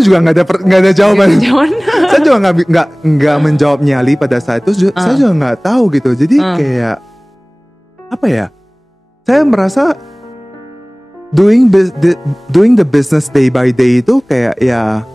Itu juga nggak ada nggak ada jawaban. saya juga nggak nggak nggak menjawab nyali pada saat itu. Uh. Saya juga nggak tahu gitu. Jadi uh. kayak apa ya? Saya merasa doing the, doing the business day by day itu kayak ya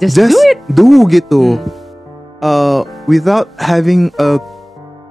just, just do it do gitu. Hmm. Uh, without having a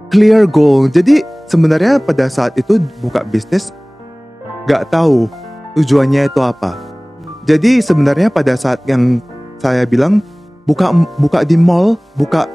clear goal. Jadi sebenarnya pada saat itu buka bisnis gak tahu tujuannya itu apa. Jadi sebenarnya pada saat yang saya bilang buka buka di mall, buka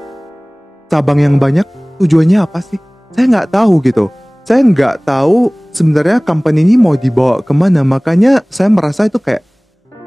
cabang yang banyak, tujuannya apa sih? Saya nggak tahu gitu. Saya nggak tahu sebenarnya company ini mau dibawa ke mana. Makanya saya merasa itu kayak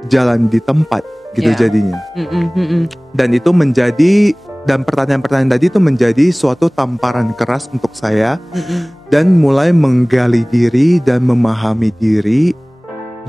jalan di tempat gitu yeah. jadinya. Mm -mm, Dan itu menjadi dan pertanyaan-pertanyaan tadi itu menjadi suatu tamparan keras untuk saya mm-hmm. dan mulai menggali diri dan memahami diri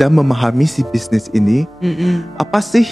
dan memahami si bisnis ini mm-hmm. apa sih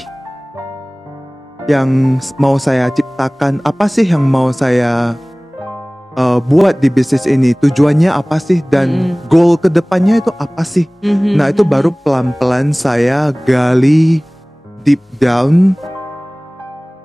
yang mau saya ciptakan apa sih yang mau saya uh, buat di bisnis ini tujuannya apa sih dan mm-hmm. goal ke depannya itu apa sih mm-hmm. nah itu baru pelan-pelan saya gali deep down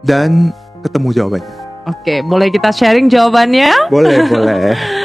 dan ketemu jawabannya. Oke, boleh kita sharing jawabannya? Boleh, boleh.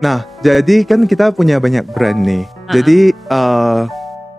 Nah, jadi kan kita punya banyak brand nih. Uh-huh. Jadi uh,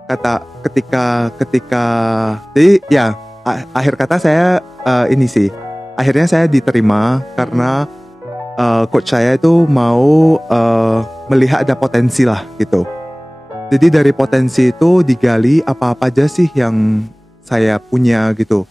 kata ketika ketika jadi ya akhir kata saya uh, ini sih. Akhirnya saya diterima karena uh, coach saya itu mau uh, melihat ada potensi lah gitu. Jadi dari potensi itu digali apa-apa aja sih yang saya punya gitu.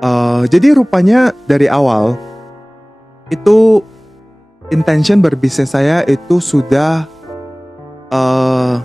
Uh, jadi rupanya dari awal itu intention berbisnis saya itu sudah uh,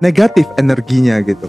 negatif energinya gitu.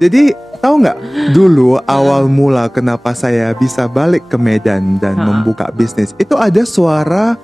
Jadi tahu nggak dulu awal mula kenapa saya bisa balik ke Medan dan ha. membuka bisnis itu ada suara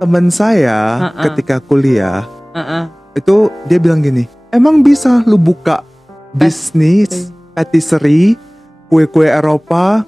teman saya ha -ha. ketika kuliah ha itu dia bilang gini emang bisa lu buka bisnis patisserie kue-kue Eropa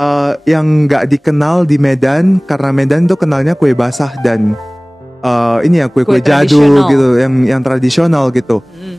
uh, yang nggak dikenal di Medan karena Medan tuh kenalnya kue basah dan uh, ini ya kue-kue jadul gitu yang yang tradisional gitu. Mm.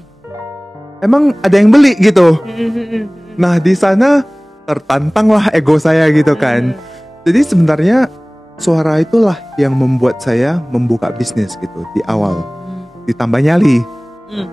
Emang ada yang beli gitu. Nah di sana tertantang lah ego saya gitu kan. Mm. Jadi sebenarnya suara itulah yang membuat saya membuka bisnis gitu di awal. Mm. Ditambah nyali. Mm.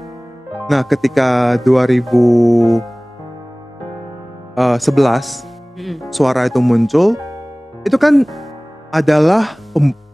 Nah ketika 2011 suara itu muncul, itu kan adalah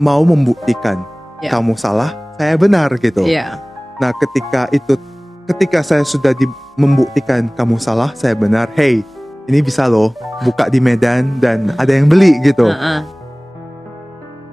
mau membuktikan yeah. kamu salah, saya benar gitu. Yeah. Nah, ketika itu ketika saya sudah di, membuktikan kamu salah, saya benar, hey, ini bisa loh buka di Medan dan ada yang beli gitu. Uh -uh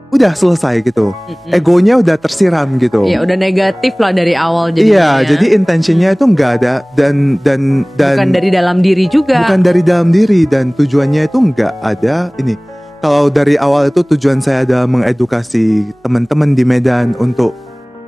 udah selesai gitu. Mm-mm. Egonya udah tersiram gitu. Iya, udah negatif lah dari awal jadi. Iya, ya. jadi intentionnya itu nggak ada dan dan dan bukan dari dalam diri juga. Bukan dari dalam diri dan tujuannya itu nggak ada ini. Kalau dari awal itu tujuan saya adalah mengedukasi teman-teman di Medan untuk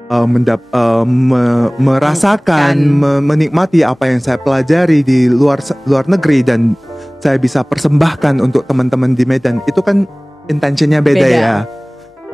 uh, mendap uh, me, merasakan, me, menikmati apa yang saya pelajari di luar luar negeri dan saya bisa persembahkan untuk teman-teman di Medan. Itu kan intentionnya beda, beda. ya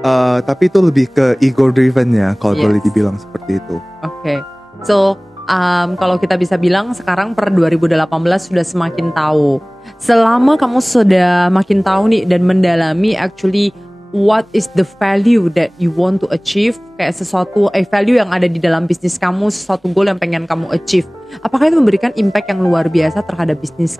uh, tapi itu lebih ke ego driven ya kalau yes. boleh dibilang seperti itu. Oke. Okay. So um, kalau kita bisa bilang sekarang per 2018 sudah semakin tahu. Selama kamu sudah makin tahu nih dan mendalami actually what is the value that you want to achieve kayak sesuatu eh value yang ada di dalam bisnis kamu sesuatu goal yang pengen kamu achieve apakah itu memberikan impact yang luar biasa terhadap bisnis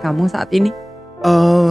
kamu saat ini uh,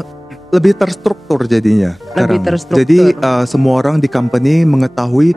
lebih terstruktur jadinya lebih sekarang. terstruktur jadi uh, semua orang di company mengetahui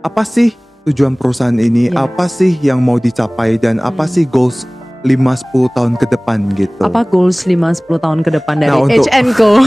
apa sih tujuan perusahaan ini yes. apa sih yang mau dicapai dan apa hmm. sih goals 5-10 tahun ke depan gitu apa goals 5-10 tahun ke depan dari nah, untuk, Co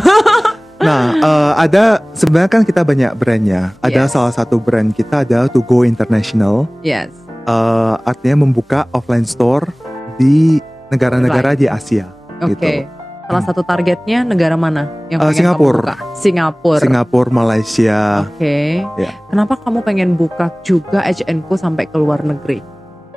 Nah, uh, ada sebenarnya kan kita banyak brandnya. Ada yes. salah satu brand kita adalah To Go International. Yes. Uh, artinya membuka offline store di negara-negara right. di Asia. Oke. Okay. Gitu. Salah satu targetnya negara mana yang uh, Singapura. Singapura. Singapura, Malaysia. Oke. Okay. Yeah. Kenapa kamu pengen buka juga HNK sampai ke luar negeri?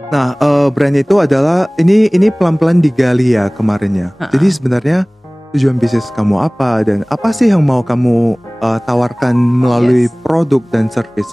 Nah, uh, brand itu adalah ini ini pelan-pelan digali ya kemarinnya. Uh -uh. Jadi sebenarnya tujuan bisnis kamu apa dan apa sih yang mau kamu uh, tawarkan melalui yes. produk dan service.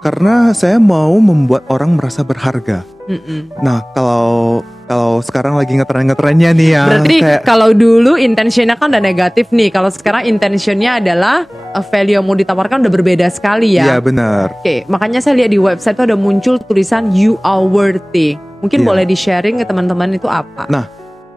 Karena saya mau membuat orang merasa berharga. Mm-mm. Nah, kalau kalau sekarang lagi ngetren-ngetrennya nih ya. Berarti kayak, kalau dulu intentionnya kan udah negatif nih. Kalau sekarang intentionnya adalah uh, value yang mau ditawarkan udah berbeda sekali ya. Iya benar. Oke, okay, makanya saya lihat di website itu ada muncul tulisan you are worthy. Mungkin yeah. boleh di sharing ke teman-teman itu apa? Nah,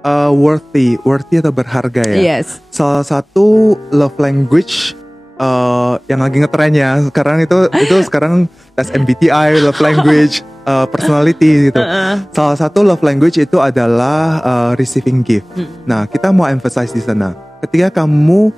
uh, worthy, worthy atau berharga ya. Yes. Salah satu love language uh, yang lagi ngetrennya sekarang itu itu sekarang tes MBTI love language uh, personality gitu. Uh -uh. Salah satu love language itu adalah uh, receiving gift. Hmm. Nah kita mau emphasize di sana. Ketika kamu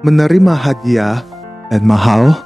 menerima hadiah dan mahal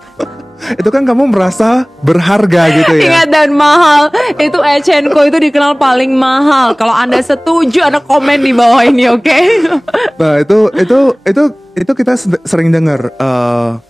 itu kan kamu merasa berharga gitu ya. Ingat dan mahal. Itu Echenko itu dikenal paling mahal. Kalau Anda setuju ada komen di bawah ini, oke? Okay? nah, itu itu itu itu kita sering dengar uh,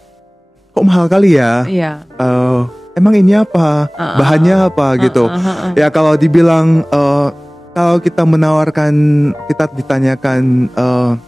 kok mahal kali ya? Iya. Uh, emang ini apa? Uh -uh. Bahannya apa gitu. Uh -uh, uh -uh. Ya kalau dibilang uh, kalau kita menawarkan kita ditanyakan uh,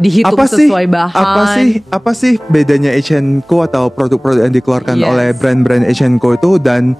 dihitung apa sesuai sih, bahan. Apa sih apa sih bedanya Asian Co atau produk-produk yang dikeluarkan yes. oleh brand-brand Asian Co itu dan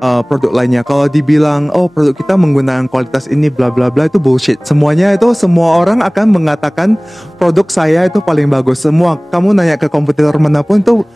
uh, produk lainnya. Kalau dibilang oh produk kita menggunakan kualitas ini bla bla bla itu bullshit. Semuanya itu semua orang akan mengatakan produk saya itu paling bagus. Semua kamu nanya ke kompetitor mana pun tuh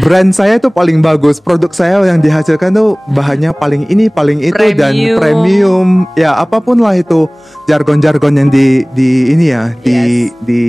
brand saya itu paling bagus, produk saya yang dihasilkan tuh bahannya paling ini, paling itu premium. dan premium. Ya apa pun lah itu jargon-jargon yang di di ini ya, di yes. di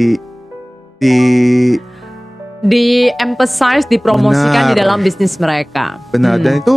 di di emphasize, dipromosikan Benar. di dalam bisnis mereka. Benar hmm. dan itu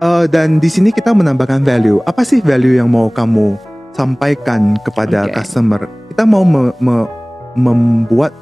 uh, dan di sini kita menambahkan value. Apa sih value yang mau kamu sampaikan kepada okay. customer? Kita mau me, me, membuat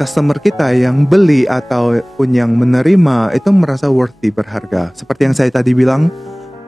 customer kita yang beli ataupun yang menerima itu merasa worthy berharga. Seperti yang saya tadi bilang,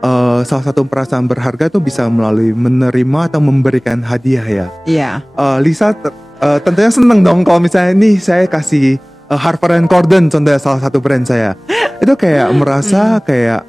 uh, salah satu perasaan berharga itu bisa melalui menerima atau memberikan hadiah ya. Iya. Uh, Lisa uh, tentunya seneng dong kalau misalnya nih saya kasih uh, Harper and Corden contohnya salah satu brand saya. Itu kayak merasa hmm. kayak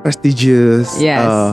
prestigious. Yes. Uh,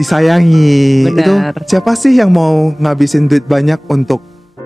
disayangi. Benar. Itu siapa sih yang mau ngabisin duit banyak untuk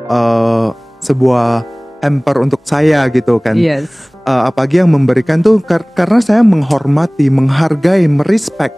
uh, sebuah hamper untuk saya gitu kan. Yes. Uh, apalagi yang memberikan tuh kar karena saya menghormati, menghargai, merespek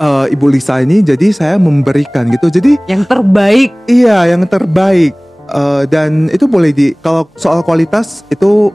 uh, Ibu Lisa ini, jadi saya memberikan gitu. Jadi yang terbaik. Iya, yang terbaik. Uh, dan itu boleh di kalau soal kualitas itu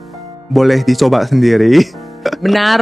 boleh dicoba sendiri. Benar,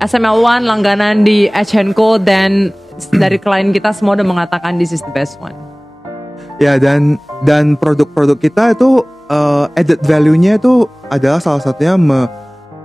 SML One langganan di H&Co dan dari klien kita semua udah mengatakan this is the best one. Ya dan dan produk-produk kita itu uh, added value-nya itu adalah salah satunya me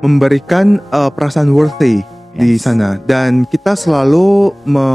memberikan uh, perasaan worthy yes. di sana dan kita selalu me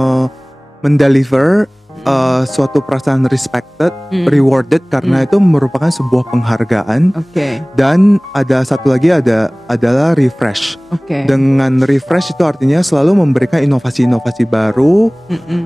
mendeliver uh, suatu perasaan respected, mm. rewarded karena mm. itu merupakan sebuah penghargaan. Okay. Dan ada satu lagi ada adalah refresh. Okay. Dengan refresh itu artinya selalu memberikan inovasi-inovasi baru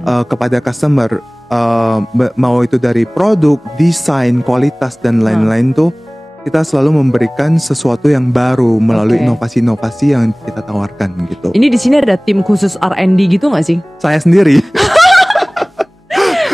uh, kepada customer uh, mau itu dari produk, desain, kualitas dan lain-lain tuh kita selalu memberikan sesuatu yang baru melalui inovasi-inovasi yang kita tawarkan gitu. Ini di sini ada tim khusus R&D gitu nggak sih? Saya sendiri.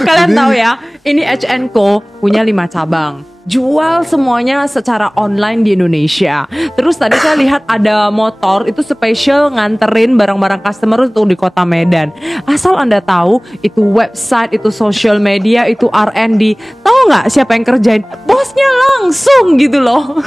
Kalian Jadi, tahu ya, ini HNCO punya lima cabang jual semuanya secara online di Indonesia. Terus tadi saya lihat ada motor itu spesial nganterin barang-barang customer untuk di kota Medan. Asal Anda tahu itu website, itu social media, itu R&D. Tahu nggak siapa yang kerjain? Bosnya langsung gitu loh.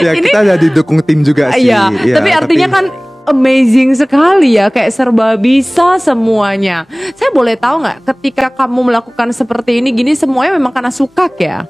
Ya Ini, kita ada didukung tim juga sih. Iya, ya, tapi artinya tapi... kan amazing sekali ya kayak serba bisa semuanya. Saya boleh tahu nggak ketika kamu melakukan seperti ini gini semuanya memang karena suka ya?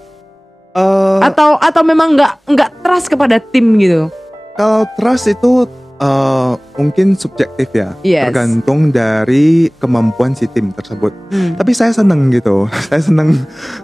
Uh, atau atau memang nggak nggak trust kepada tim gitu? Kalau trust itu uh, mungkin subjektif ya, yes. tergantung dari kemampuan si tim tersebut. Hmm. Tapi saya seneng gitu, saya seneng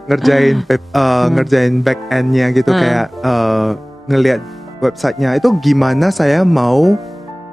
ngerjain uh, hmm. ngerjain back endnya gitu hmm. kayak uh, ngelihat websitenya itu gimana saya mau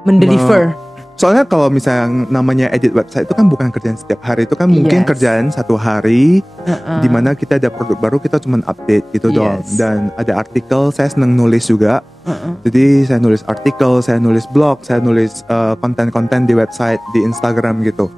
mendeliver. Soalnya kalau misalnya namanya edit website itu kan bukan kerjaan setiap hari itu kan mungkin yes. kerjaan satu hari uh-uh. di mana kita ada produk baru kita cuma update gitu yes. dong dan ada artikel saya seneng nulis juga uh-uh. jadi saya nulis artikel saya nulis blog saya nulis uh, konten-konten di website di Instagram gitu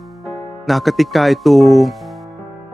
nah ketika itu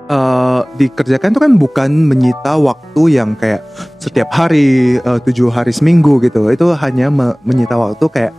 uh, dikerjakan itu kan bukan menyita waktu yang kayak setiap hari uh, tujuh hari seminggu gitu itu hanya me- menyita waktu kayak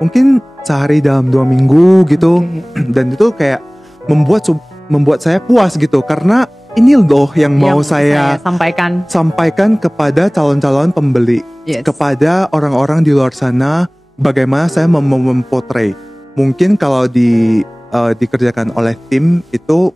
mungkin sehari dalam dua minggu gitu. Okay. dan itu kayak membuat membuat saya puas gitu. Karena ini loh yang mau yang saya, saya sampaikan. sampaikan kepada calon-calon pembeli. Yes. kepada orang-orang di luar sana bagaimana saya mem mempotret mungkin kalau di uh, dikerjakan oleh tim itu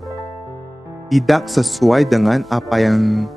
tidak sesuai dengan apa yang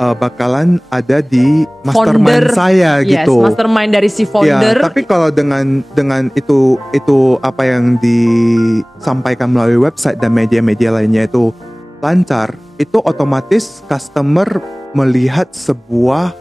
uh, bakalan ada di mastermind founder, saya yes, gitu. mastermind dari si founder. Ya, tapi kalau dengan dengan itu itu apa yang disampaikan melalui website dan media-media lainnya itu lancar, itu otomatis customer melihat sebuah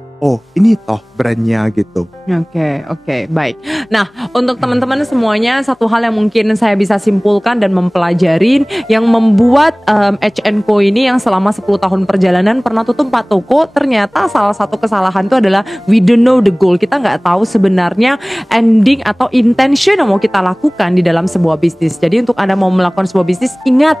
oh ini toh brandnya gitu. Oke okay, oke okay, baik. Nah untuk teman-teman semuanya satu hal yang mungkin saya bisa simpulkan dan mempelajarin yang membuat um, HNCO ini yang selama 10 tahun perjalanan pernah tutup 4 toko ternyata salah satu kesalahan itu adalah we don't know the goal kita nggak tahu sebenarnya ending atau intention yang mau kita lakukan di dalam sebuah bisnis. Jadi untuk anda mau melakukan sebuah bisnis ingat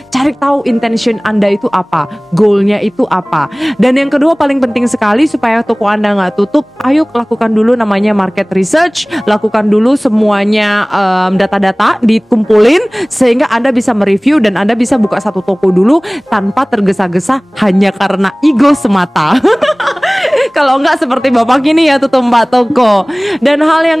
cari tahu intention anda itu apa, goalnya itu apa. Dan yang kedua paling penting sekali supaya toko anda nggak tutup, ayo lakukan dulu namanya market research, lakukan dulu semuanya um, data-data dikumpulin sehingga Anda bisa mereview dan Anda bisa buka satu toko dulu tanpa tergesa-gesa hanya karena ego semata. Kalau enggak seperti bapak ini ya tutup mbak toko. Dan hal yang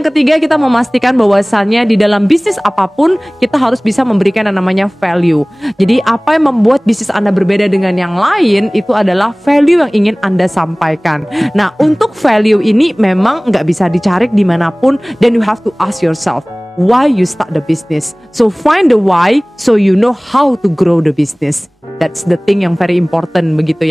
ketiga kita memastikan bahwasannya di dalam bisnis apa pun kita harus bisa memberikan yang namanya value. Jadi apa yang membuat bisnis Anda berbeda dengan yang lain itu adalah value yang ingin Anda sampaikan. Nah untuk value ini memang nggak bisa dicari di mana pun dan you have to ask yourself why you start the business. So find the why so you know how to grow the business. That's the thing yang very important begitu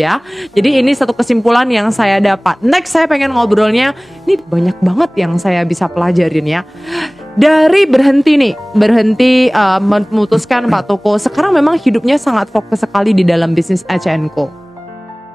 ya. Jadi ini satu kesimpulan yang saya dapat. Next saya pengen ngobrolnya, ini banyak banget yang saya bisa pelajarin ya. Dari berhenti nih, berhenti uh, memutuskan Pak Toko, sekarang memang hidupnya sangat fokus sekali di dalam bisnis HNCO.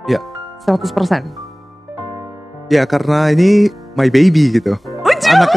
Ya. 100%. Ya karena ini my baby gitu. Anak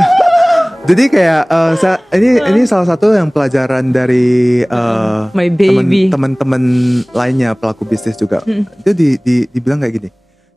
jadi kayak uh, sa ini ini salah satu yang pelajaran dari uh, baby teman-teman lainnya pelaku bisnis juga. Hmm. Itu di, di dibilang kayak gini.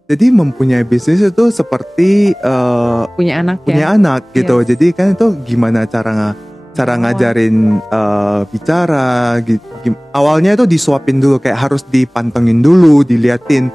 Jadi mempunyai bisnis itu seperti uh, punya anak punya ya? anak gitu. Yes. Jadi kan itu gimana cara cara oh. ngajarin uh, bicara gitu. awalnya itu disuapin dulu kayak harus dipantengin dulu, diliatin.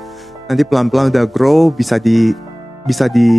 Nanti pelan-pelan udah grow bisa di bisa di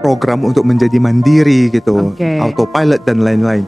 program untuk menjadi mandiri gitu, okay. autopilot dan lain-lain.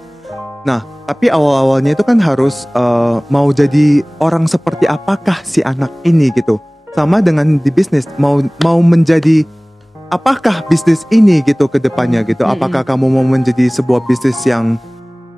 Nah, tapi awal-awalnya itu kan harus uh, mau jadi orang seperti apakah si anak ini gitu. Sama dengan di bisnis, mau mau menjadi apakah bisnis ini gitu ke depannya gitu. Apakah kamu mau menjadi sebuah bisnis yang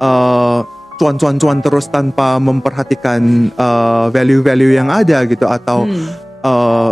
uh, cuan-cuan-cuan terus tanpa memperhatikan uh, value-value yang ada gitu atau hmm. uh,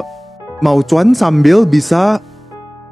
mau cuan sambil bisa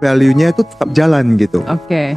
value-nya itu tetap jalan gitu. Oke. Okay.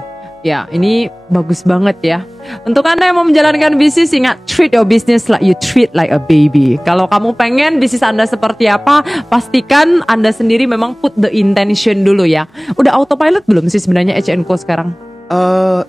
Ya, ini bagus banget ya. Untuk Anda yang mau menjalankan bisnis, ingat treat your business like you treat like a baby. Kalau kamu pengen bisnis Anda seperti apa, pastikan Anda sendiri memang put the intention dulu ya. Udah autopilot belum sih sebenarnya HNCO sekarang? Uh,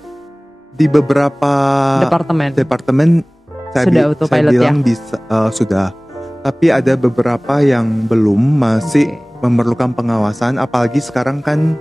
di beberapa departemen. Departemen saya, sudah autopilot saya bilang ya? bisa uh, sudah. Tapi ada beberapa yang belum masih okay memerlukan pengawasan apalagi sekarang kan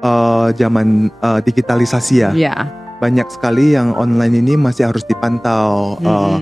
uh, zaman uh, digitalisasi ya. Yeah. Banyak sekali yang online ini masih harus dipantau mm-hmm.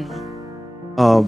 uh,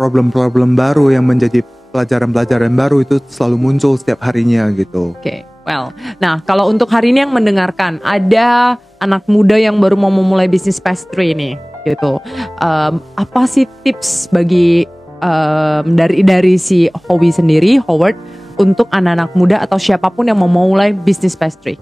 problem-problem baru yang menjadi pelajaran-pelajaran baru itu selalu muncul setiap harinya gitu. Oke. Okay. Well, nah kalau untuk hari ini yang mendengarkan ada anak muda yang baru mau memulai bisnis pastry ini, gitu. Um, apa sih tips bagi um, dari dari si Howie sendiri, Howard, untuk anak-anak muda atau siapa pun yang mau memulai bisnis pastry?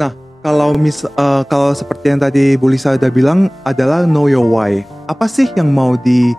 Nah, kalau mis uh, kalau seperti yang tadi Bu Lisa udah bilang adalah know your why. Apa sih yang mau di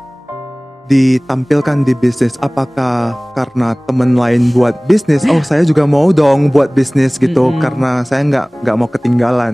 ditampilkan di bisnis? Apakah karena temen lain buat bisnis? Oh, saya juga mau dong buat bisnis gitu mm -hmm. karena saya nggak nggak mau ketinggalan.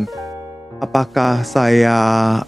Apakah saya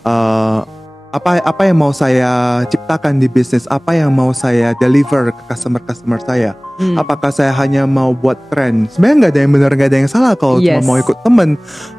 uh, apa apa yang mau saya ciptakan di bisnis, apa yang mau saya deliver ke customer customer saya. Hmm. Apakah saya hanya mau buat tren? Sebenarnya nggak ada yang benar, nggak ada yang salah kalau yes. cuma mau ikut temen,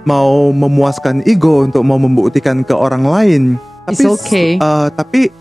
mau memuaskan ego untuk mau membuktikan ke orang lain. Tapi, It's okay. Uh, tapi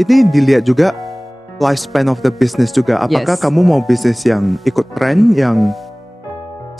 ini dilihat juga lifespan of the business juga. Apakah yes. kamu mau bisnis yang ikut tren, yang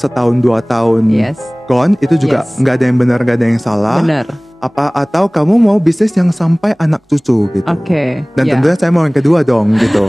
setahun dua tahun yes. gone, itu juga nggak yes. ada yang benar, nggak ada yang salah. Benar apa atau kamu mau bisnis yang sampai anak cucu gitu. Oke. Okay, Dan yeah. tentunya saya mau yang kedua dong gitu.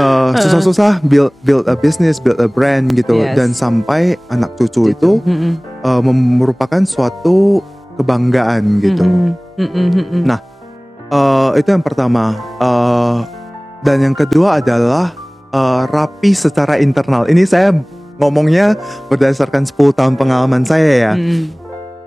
uh, susah-susah build build a business, build a brand gitu yes. dan sampai anak cucu, itu mm -hmm. uh, merupakan suatu kebanggaan gitu. Mm -hmm. Nah, uh, itu yang pertama. Uh, dan yang kedua adalah uh, rapi secara internal. Ini saya ngomongnya berdasarkan 10 tahun pengalaman saya ya. Mm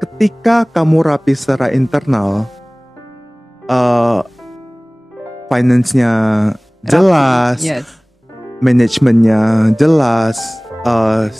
ketika kamu rapi secara internal, uh, finance-nya jelas, yes. manajemennya jelas, uh,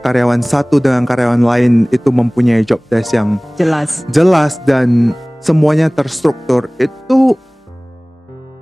karyawan satu dengan karyawan lain itu mempunyai job desk yang jelas, jelas dan semuanya terstruktur, itu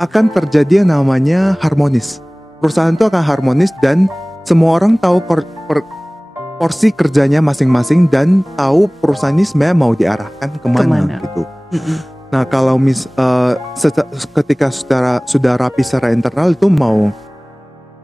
akan terjadi yang namanya harmonis. Perusahaan itu akan harmonis dan semua orang tahu per, per, porsi kerjanya masing-masing dan tahu perusahaan ini sebenarnya mau diarahkan ke mana, ke mana? gitu. Mm-hmm. Nah kalau mis uh, ketika sudah sudah rapi secara internal itu mau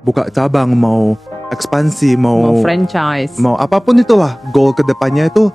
buka cabang, mau ekspansi, mau, mau franchise, mau apa pun itulah goal ke depannya itu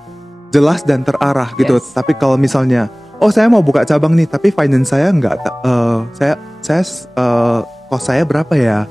jelas dan terarah gitu. Yes. Tapi kalau misalnya oh saya mau buka cabang nih, tapi finance saya nggak, uh, saya saya uh, kos saya berapa ya?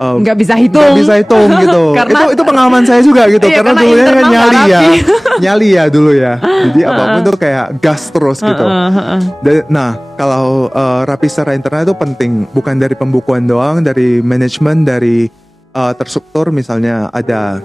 Um, nggak bisa hitung. nggak bisa hitung gitu. Karena, itu itu pengalaman saya juga gitu. Iya, karena, karena dulunya kan nyali ya. nyali ya dulu ya. Jadi apa pun tuh kayak gas terus gitu. Dan, nah kalau uh, rapi secara internal itu penting. Bukan dari pembukuan doang dari manajemen dari uh, terstruktur. Misalnya ada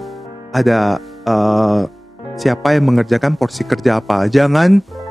ada uh, siapa yang mengerjakan porsi kerja apa. Jangan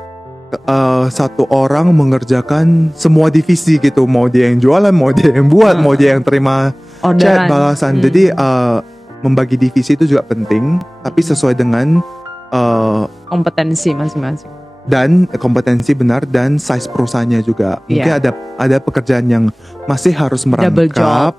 uh, satu orang mengerjakan semua divisi gitu mau dia yang jualan mau dia yang buat hmm. mau dia yang terima Orderan. chat balasan. Hmm. Jadi uh, membagi divisi itu juga penting, tapi sesuai dengan uh, kompetensi masing-masing. Dan kompetensi benar dan size perusahaannya juga. Mungkin yeah. ada ada pekerjaan yang masih harus merangkap.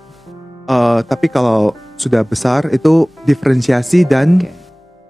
Uh, tapi kalau sudah besar itu diferensiasi dan okay.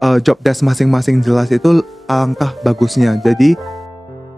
uh, job desk masing-masing jelas itu alangkah bagusnya. Jadi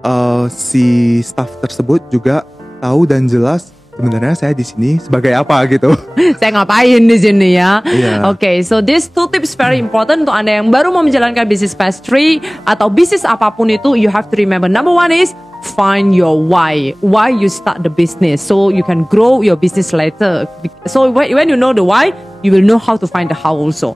uh, si staff tersebut juga tahu dan jelas sebenarnya saya di sini sebagai apa gitu. saya ngapain di sini ya? Yeah. Oke, okay, so this two tips very important untuk anda yang baru mau menjalankan bisnis pastry atau bisnis apa pun itu, you have to remember number one is find your why why you start the business so you can grow your business later so when you know the why you will know how to find the how also.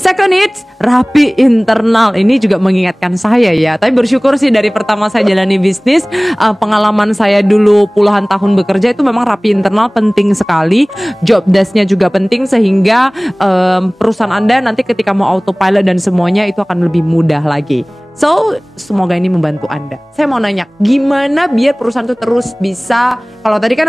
Second it rapi internal. Ini juga mengingatkan saya ya. Tapi bersyukur sih dari pertama saya jalani bisnis uh, pengalaman saya dulu puluhan tahun bekerja itu memang rapi internal penting sekali. Job desknya juga penting sehingga um, perusahaan anda nanti ketika mau autopilot dan semuanya itu akan lebih mudah lagi. So, semoga ini membantu Anda. Saya mau nanya, gimana biar perusahaan itu terus bisa, kalau tadi kan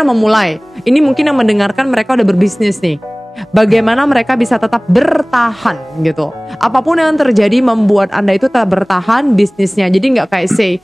memulai, ini mungkin yang mendengarkan mereka udah berbisnis nih. Bagaimana mereka bisa tetap bertahan gitu. Apa pun yang terjadi membuat Anda itu tetap bertahan bisnisnya. Jadi nggak kayak say,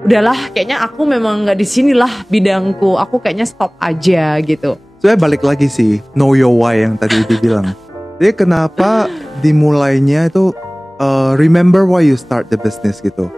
udahlah kayaknya aku memang nggak di sinilah bidangku, aku kayaknya stop aja gitu. Saya balik lagi sih, know your why yang tadi dibilang. Jadi kenapa dimulainya itu uh, remember why you start the business gitu.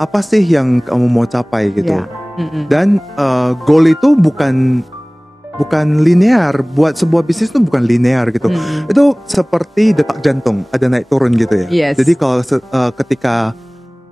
Apa sih yang kamu mau capai gitu? Yeah. Mm. Dan uh, goal itu bukan bukan linear. Buat sebuah bisnis itu bukan linear gitu. Hmm. Itu seperti detak jantung, ada naik turun gitu ya. Yes. Jadi kalau uh, ketika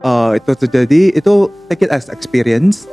uh, itu terjadi, itu take it as experience.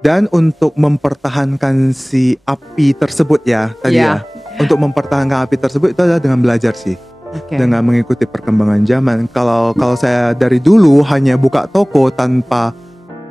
Dan untuk mempertahankan si api tersebut ya tadi yeah. ya, untuk mempertahankan api tersebut itu adalah dengan belajar sih. Okay. dengan mengikuti perkembangan zaman. Kalau kalau saya dari dulu hanya buka toko tanpa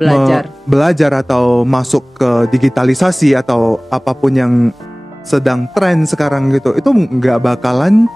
belajar belajar atau masuk ke digitalisasi atau apa pun yang sedang tren sekarang gitu itu nggak bakalan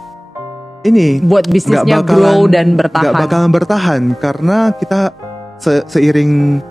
ini buat bisnisnya bakalan, grow dan bertahan nggak bakalan bertahan karena kita se seiring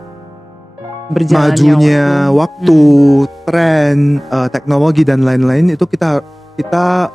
Berjalannya majunya waktu, waktu hmm. tren uh, teknologi dan lain-lain itu kita kita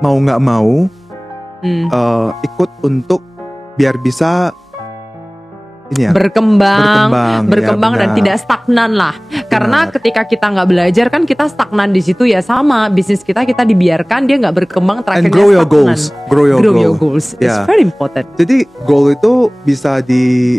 mau nggak mau hmm. uh, ikut untuk biar bisa ini ya, berkembang, berkembang, berkembang ya, dan tidak stagnan lah. Benar. Karena ketika kita nggak belajar kan kita stagnan di situ ya sama bisnis kita kita dibiarkan dia nggak berkembang terakhirnya And grow your stagnan. goals, grow your, grow goal. your goals. Yeah. It's very important. Jadi goal itu bisa di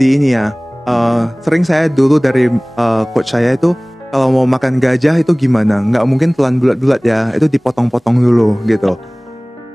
di ini ya. Uh, sering saya dulu dari uh, coach saya itu kalau mau makan gajah itu gimana? Nggak mungkin telan bulat-bulat ya. Itu dipotong-potong dulu gitu.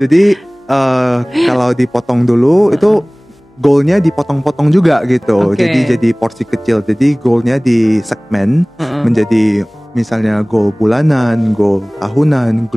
Jadi uh, kalau dipotong dulu itu goalnya dipotong-potong juga gitu. Okay. Jadi jadi porsi kecil. Jadi goalnya di segmen uh -uh. menjadi misalnya goal bulanan, goal tahunan,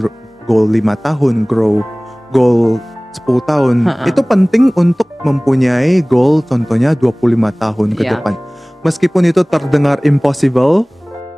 goal lima tahun, grow goal 10 tahun. Uh -uh. Itu penting untuk mempunyai goal contohnya 25 tahun ke yeah. depan. Meskipun itu terdengar impossible,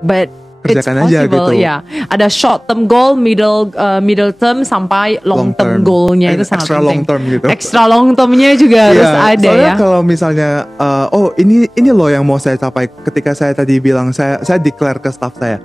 but kerjakan aja gitu. Ya, ada short term goal, middle uh, middle term sampai long, long term, term goalnya itu sangat extra penting. long term gitu. Extra long termnya juga yeah, harus ada soalnya ya. kalau misalnya uh, oh ini ini loh yang mau saya capai ketika saya tadi bilang saya saya declare ke staff saya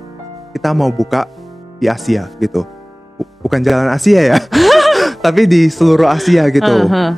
kita mau buka di Asia gitu. Bukan jalan Asia ya. tapi di seluruh Asia gitu. Uh -huh.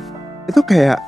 Itu kayak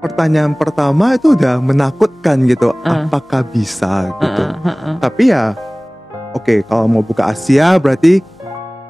pertanyaan pertama itu udah menakutkan gitu uh. apakah bisa gitu uh, uh, uh, tapi ya oke okay, kalau mau buka Asia berarti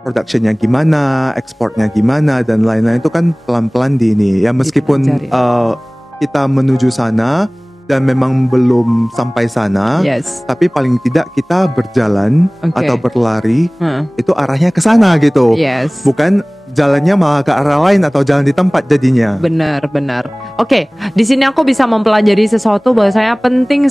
productionnya gimana ekspornya gimana dan lain-lain itu kan pelan-pelan di ini ya meskipun uh, kita menuju sana dan memang belum sampai sana, yes. tapi paling tidak kita berjalan okay. atau berlari hmm. itu arahnya ke sana gitu, yes. bukan jalannya malah ke arah lain atau jalan di tempat jadinya. Benar, benar. Oke, di sini aku bisa mempelajari sesuatu bahwa saya penting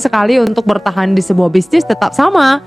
sekali untuk bertahan di sebuah bisnis tetap sama,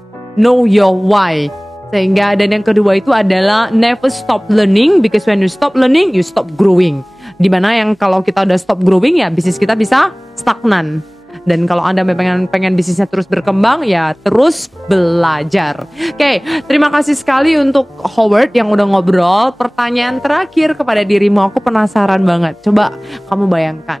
know your why. Sehingga dan yang kedua itu adalah never stop learning because when you stop learning you stop growing. Di mana yang kalau kita udah stop growing ya bisnis kita bisa stagnan. Dan kalau Anda pengen, pengen bisnisnya terus berkembang, ya terus belajar. Oke, terima kasih sekali untuk Howard yang udah ngobrol. Pertanyaan terakhir kepada dirimu, aku penasaran banget. Coba kamu bayangkan.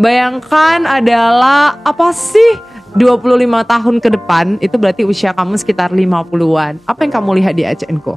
Bayangkan adalah apa sih 25 tahun ke depan, itu berarti usia kamu sekitar 50-an. Apa yang kamu lihat di ACNCO?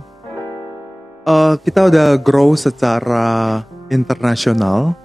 Uh, kita udah grow secara internasional,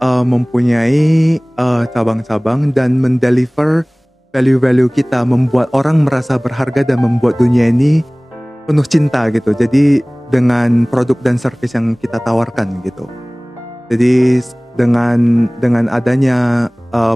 uh, mempunyai uh, cabang-cabang dan mendeliver value-value kita, membuat orang merasa berharga dan membuat dunia ini penuh cinta gitu. Jadi dengan produk dan service yang kita tawarkan gitu. Jadi dengan dengan adanya uh,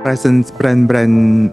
presence brand-brand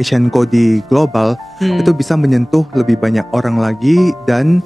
Asian Co di global hmm. itu bisa menyentuh lebih banyak orang lagi dan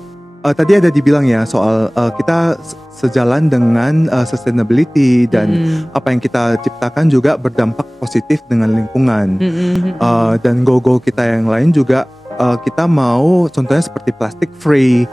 uh, tadi ada dibilang ya soal uh, kita sejalan dengan uh, sustainability dan mm. apa yang kita ciptakan juga berdampak positif dengan lingkungan mm-hmm. uh, dan go-go kita yang lain juga uh, kita mau contohnya seperti plastic free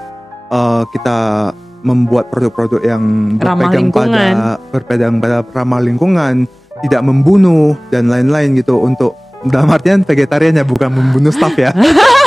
uh, kita membuat produk-produk yang berpegang pada berpegang pada ramah lingkungan tidak membunuh dan lain-lain gitu untuk dalam artian vegetarian ya bukan membunuh staff ya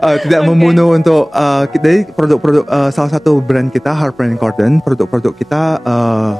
uh, tidak okay. membunuh untuk uh, dari produk-produk uh, salah satu brand kita Harper Corden produk-produk kita uh,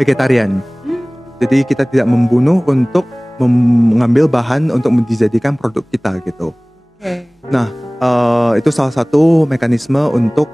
vegetarian. Hmm. Jadi kita tidak membunuh untuk mengambil bahan untuk dijadikan produk kita gitu. Okay. Nah uh, itu salah satu mekanisme untuk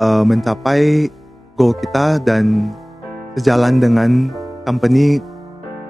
uh, mencapai goal kita dan sejalan dengan company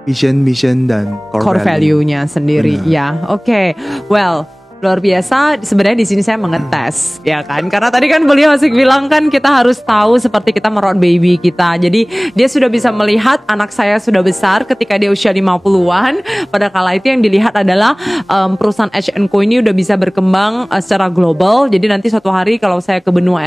vision, mission dan core, core value-nya sendiri. Benar. Ya, oke. Okay. Well, luar biasa. Sebenarnya di sini saya mengetes ya kan? Karena tadi kan beliau masih bilang kan kita harus tahu seperti kita merawat baby kita. Jadi dia sudah bisa melihat anak saya sudah besar ketika dia usia 50-an pada kala itu yang dilihat adalah um, perusahaan H&Co ini udah bisa berkembang uh, secara global. Jadi nanti suatu hari kalau saya ke benua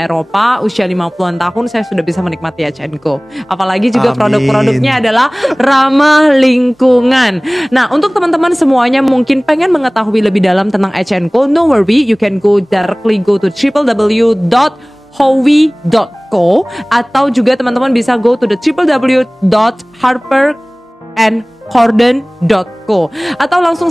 Eropa usia 50-an tahun saya sudah bisa menikmati H&Co apalagi juga produk-produknya adalah ramah lingkungan. Nah untuk teman-teman semuanya mungkin pengen mengetahui lebih dalam tentang H&Co go, no worry, you can go directly go to www.howie.co atau juga teman-teman bisa go to the www.harperandcorden.co atau langsung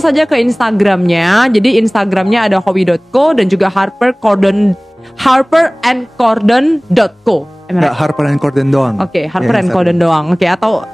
saja ke Instagramnya. Jadi Instagramnya ada howie.co dan juga harpercorden harperandcorden.co. Enggak Harper and Corden doang. Oke, okay, Harper yeah, and Corden doang. Oke, okay, atau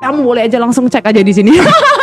kamu boleh aja langsung cek aja di sini.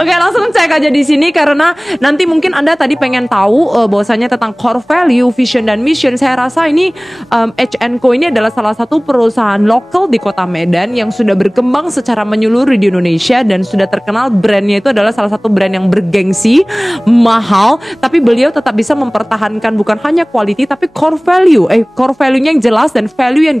Oke, langsung cek aja di sini karena nanti mungkin Anda tadi pengen tahu uh, bahwasanya tentang core value, vision dan mission. Saya rasa ini um, HNCO ini adalah salah satu perusahaan lokal di Kota Medan yang sudah berkembang secara menyeluruh di Indonesia dan sudah terkenal brandnya itu adalah salah satu brand yang bergengsi, mahal, tapi beliau tetap bisa mempertahankan bukan hanya quality tapi core value. Eh, core value-nya yang jelas dan value yang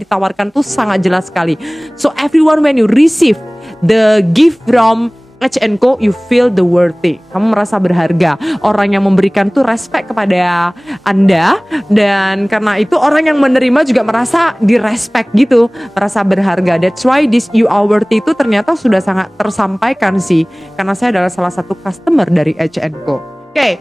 ditawarkan tuh sangat jelas sekali. So everyone when you receive the gift from H&Co you feel the worthy. Kamu merasa berharga. Orang yang memberikan tuh respect kepada Anda dan karena itu orang yang menerima juga merasa direspect gitu, merasa berharga. That's why this you are worthy itu ternyata sudah sangat tersampaikan sih. Karena saya adalah salah satu customer dari H&Co. Oke, okay,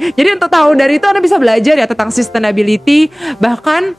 jadi untuk tahu dari itu Anda bisa belajar ya tentang sustainability, bahkan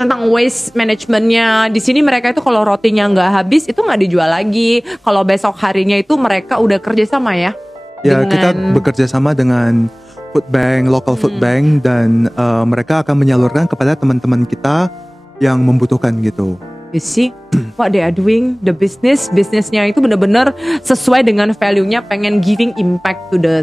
tentang waste managementnya di sini mereka itu kalau rotinya nggak habis itu nggak dijual lagi kalau besok harinya itu mereka udah kerja sama ya ya dengan... kita bekerja sama dengan food bank local food hmm. bank dan uh, mereka akan menyalurkan kepada teman-teman kita yang membutuhkan gitu You see what they are doing, the business, bisnisnya itu benar-benar sesuai dengan value-nya, pengen giving impact to the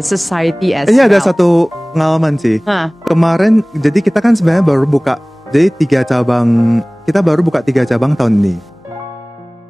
society as Ini well. ada satu pengalaman sih. Hah? Kemarin, jadi kita kan sebenarnya baru buka jadi tiga cabang kita baru buka tiga cabang tahun ini.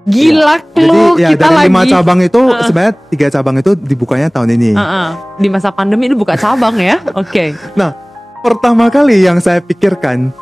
Gila ya. lu Jadi ya kita dari lagi. lima cabang itu uh. sebenarnya tiga cabang itu dibukanya tahun ini. Uh -uh. Di masa pandemi itu buka cabang ya. Oke. Okay. Nah, pertama kali yang saya pikirkan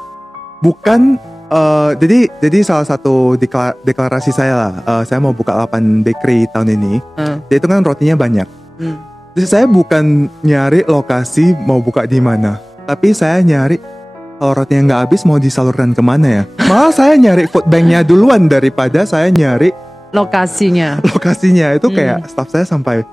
bukan uh, jadi jadi salah satu deklar, deklarasi saya lah. Uh, saya mau buka 8 bakery tahun ini. Uh. Jadi itu kan rotinya banyak. Hmm. Jadi saya bukan nyari lokasi mau buka di mana, tapi saya nyari kalau rotinya nggak habis mau disalurkan ke mana ya? Malah saya nyari food banknya duluan daripada saya nyari lokasinya. Lokasinya itu kayak hmm. staff saya sampai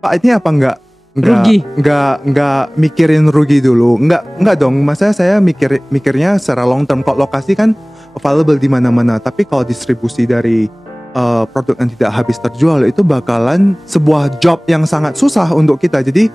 Pak ini apa nggak nggak rugi. nggak nggak mikirin rugi dulu nggak nggak dong masa saya mikir mikirnya secara long term kok lokasi kan available di mana-mana tapi kalau distribusi dari uh, produk yang tidak habis terjual itu bakalan sebuah job yang sangat susah untuk kita jadi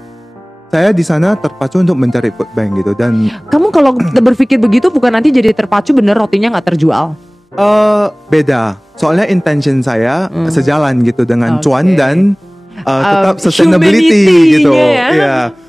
saya di sana terpacu untuk mencari food bank gitu dan kamu kalau berpikir begitu bukan nanti jadi terpacu bener rotinya nggak terjual? Uh, beda. Soalnya intention saya hmm. sejalan gitu dengan okay. cuan dan uh, tetap um, sustainability gitu. Ya.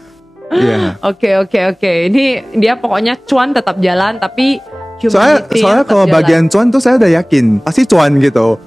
Iya. Oke oke oke. Ini dia pokoknya cuan tetap jalan tapi soalnya soalnya kalau jalan. bagian cuan tuh saya udah yakin pasti cuan gitu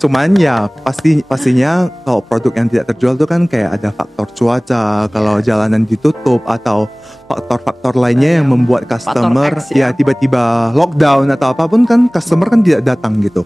cuman ya pasti pastinya kalau produk yang tidak terjual itu kan kayak ada faktor cuaca kalau jalanan ditutup atau faktor-faktor lainnya yang membuat customer X, ya, ya tiba-tiba lockdown atau apa pun kan customer kan tidak datang gitu.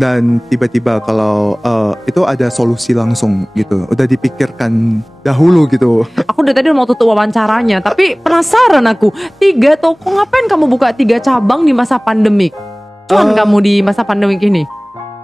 Dan tiba-tiba kalau uh, itu ada solusi langsung gitu udah dipikirkan dahulu gitu. Aku udah tadi mau tutup wawancaranya tapi penasaran aku tiga toko ngapain kamu buka tiga cabang di masa pandemik cuan uh, kamu di masa pandemik ini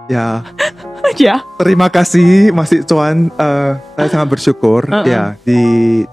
Ya. ya. Terima kasih Masih Cuan. Uh, saya sangat bersyukur uh -uh. ya di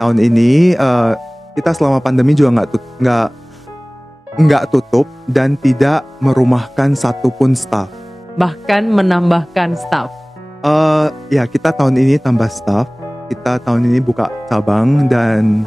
tahun ini uh, kita selama pandemi juga nggak nggak nggak tutup dan tidak merumahkan satupun staff. Bahkan menambahkan staff. Uh, ya kita tahun ini tambah staff. Kita tahun ini buka cabang dan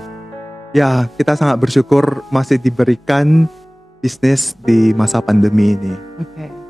ya kita sangat bersyukur masih diberikan bisnis di masa pandemi ini. Oke. Okay.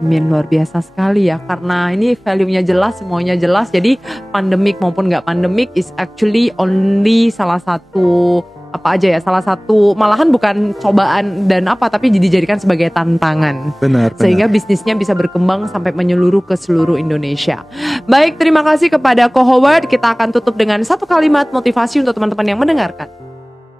Amin luar biasa sekali ya karena ini value-nya jelas semuanya jelas jadi pandemik maupun nggak pandemik is actually only salah satu apa aja ya salah satu malahan bukan cobaan dan apa tapi dijadikan sebagai tantangan. Benar. Sehingga benar. bisnisnya bisa berkembang sampai menyeluruh ke seluruh Indonesia. Baik, terima kasih kepada Ko Howard. Kita akan tutup dengan satu kalimat motivasi untuk teman-teman yang mendengarkan.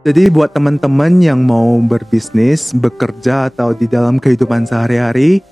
Jadi buat teman-teman yang mau berbisnis, bekerja atau di dalam kehidupan sehari-hari,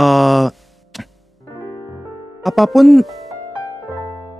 uh, apa pun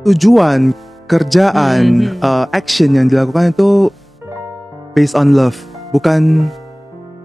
tujuan kerjaan, mm -hmm. uh, action yang dilakukan itu based on love, bukan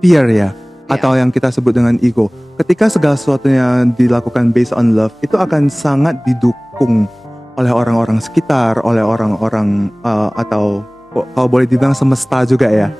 fear ya, yeah. atau yang kita sebut dengan ego. Ketika segala sesuatu yang dilakukan based on love, itu akan sangat didukung oleh orang-orang sekitar, oleh orang-orang uh, atau kalau boleh dibilang semesta juga ya.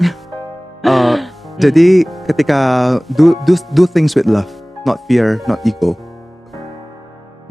uh, jadi ketika do do do things with love, not fear, not ego.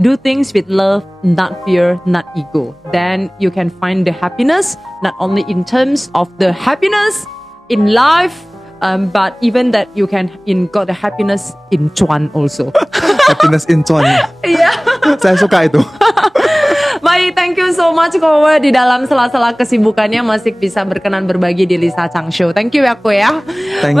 Do things with love, not fear, not ego. Then you can find the happiness not only in terms of the happiness in life, um, but even that you can in got the happiness in cuan also. happiness in cuan. yeah. Saya suka itu. Baik, thank you so much Kowe di dalam sela-sela kesibukannya masih bisa berkenan berbagi di Lisa Chang Show. Thank you ya Kowe ya. Thank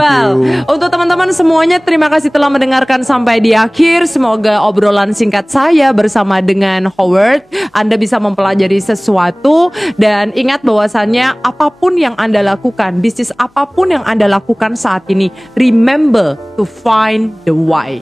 well, you. Untuk teman-teman semuanya terima kasih telah mendengarkan sampai di akhir. Semoga obrolan singkat saya bersama dengan Howard Anda bisa mempelajari sesuatu dan ingat bahwasannya apa pun yang Anda lakukan, bisnis apa pun yang Anda lakukan saat ini, remember to find the why.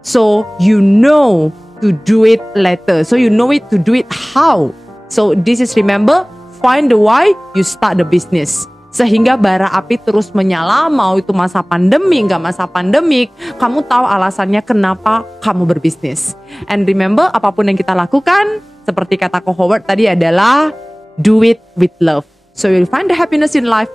So you know to do it later. So you know it to do it how. So this is remember find the why you start the business. Sehingga bara api terus menyala mau itu masa pandemi nggak masa pandemik kamu tahu alasannya kenapa kamu berbisnis. And remember apa pun yang kita lakukan seperti kata Ko Howard tadi adalah do it with love. So you'll find the happiness in life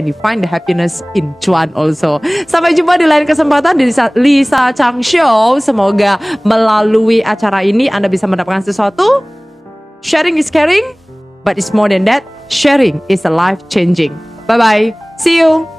and you find the happiness in cuan also. Sampai jumpa di lain kesempatan di Lisa Chang Show. Semoga melalui acara ini Anda bisa mendapatkan sesuatu. Sharing is caring, but it's more than that. Sharing is a life changing. Bye bye. See you.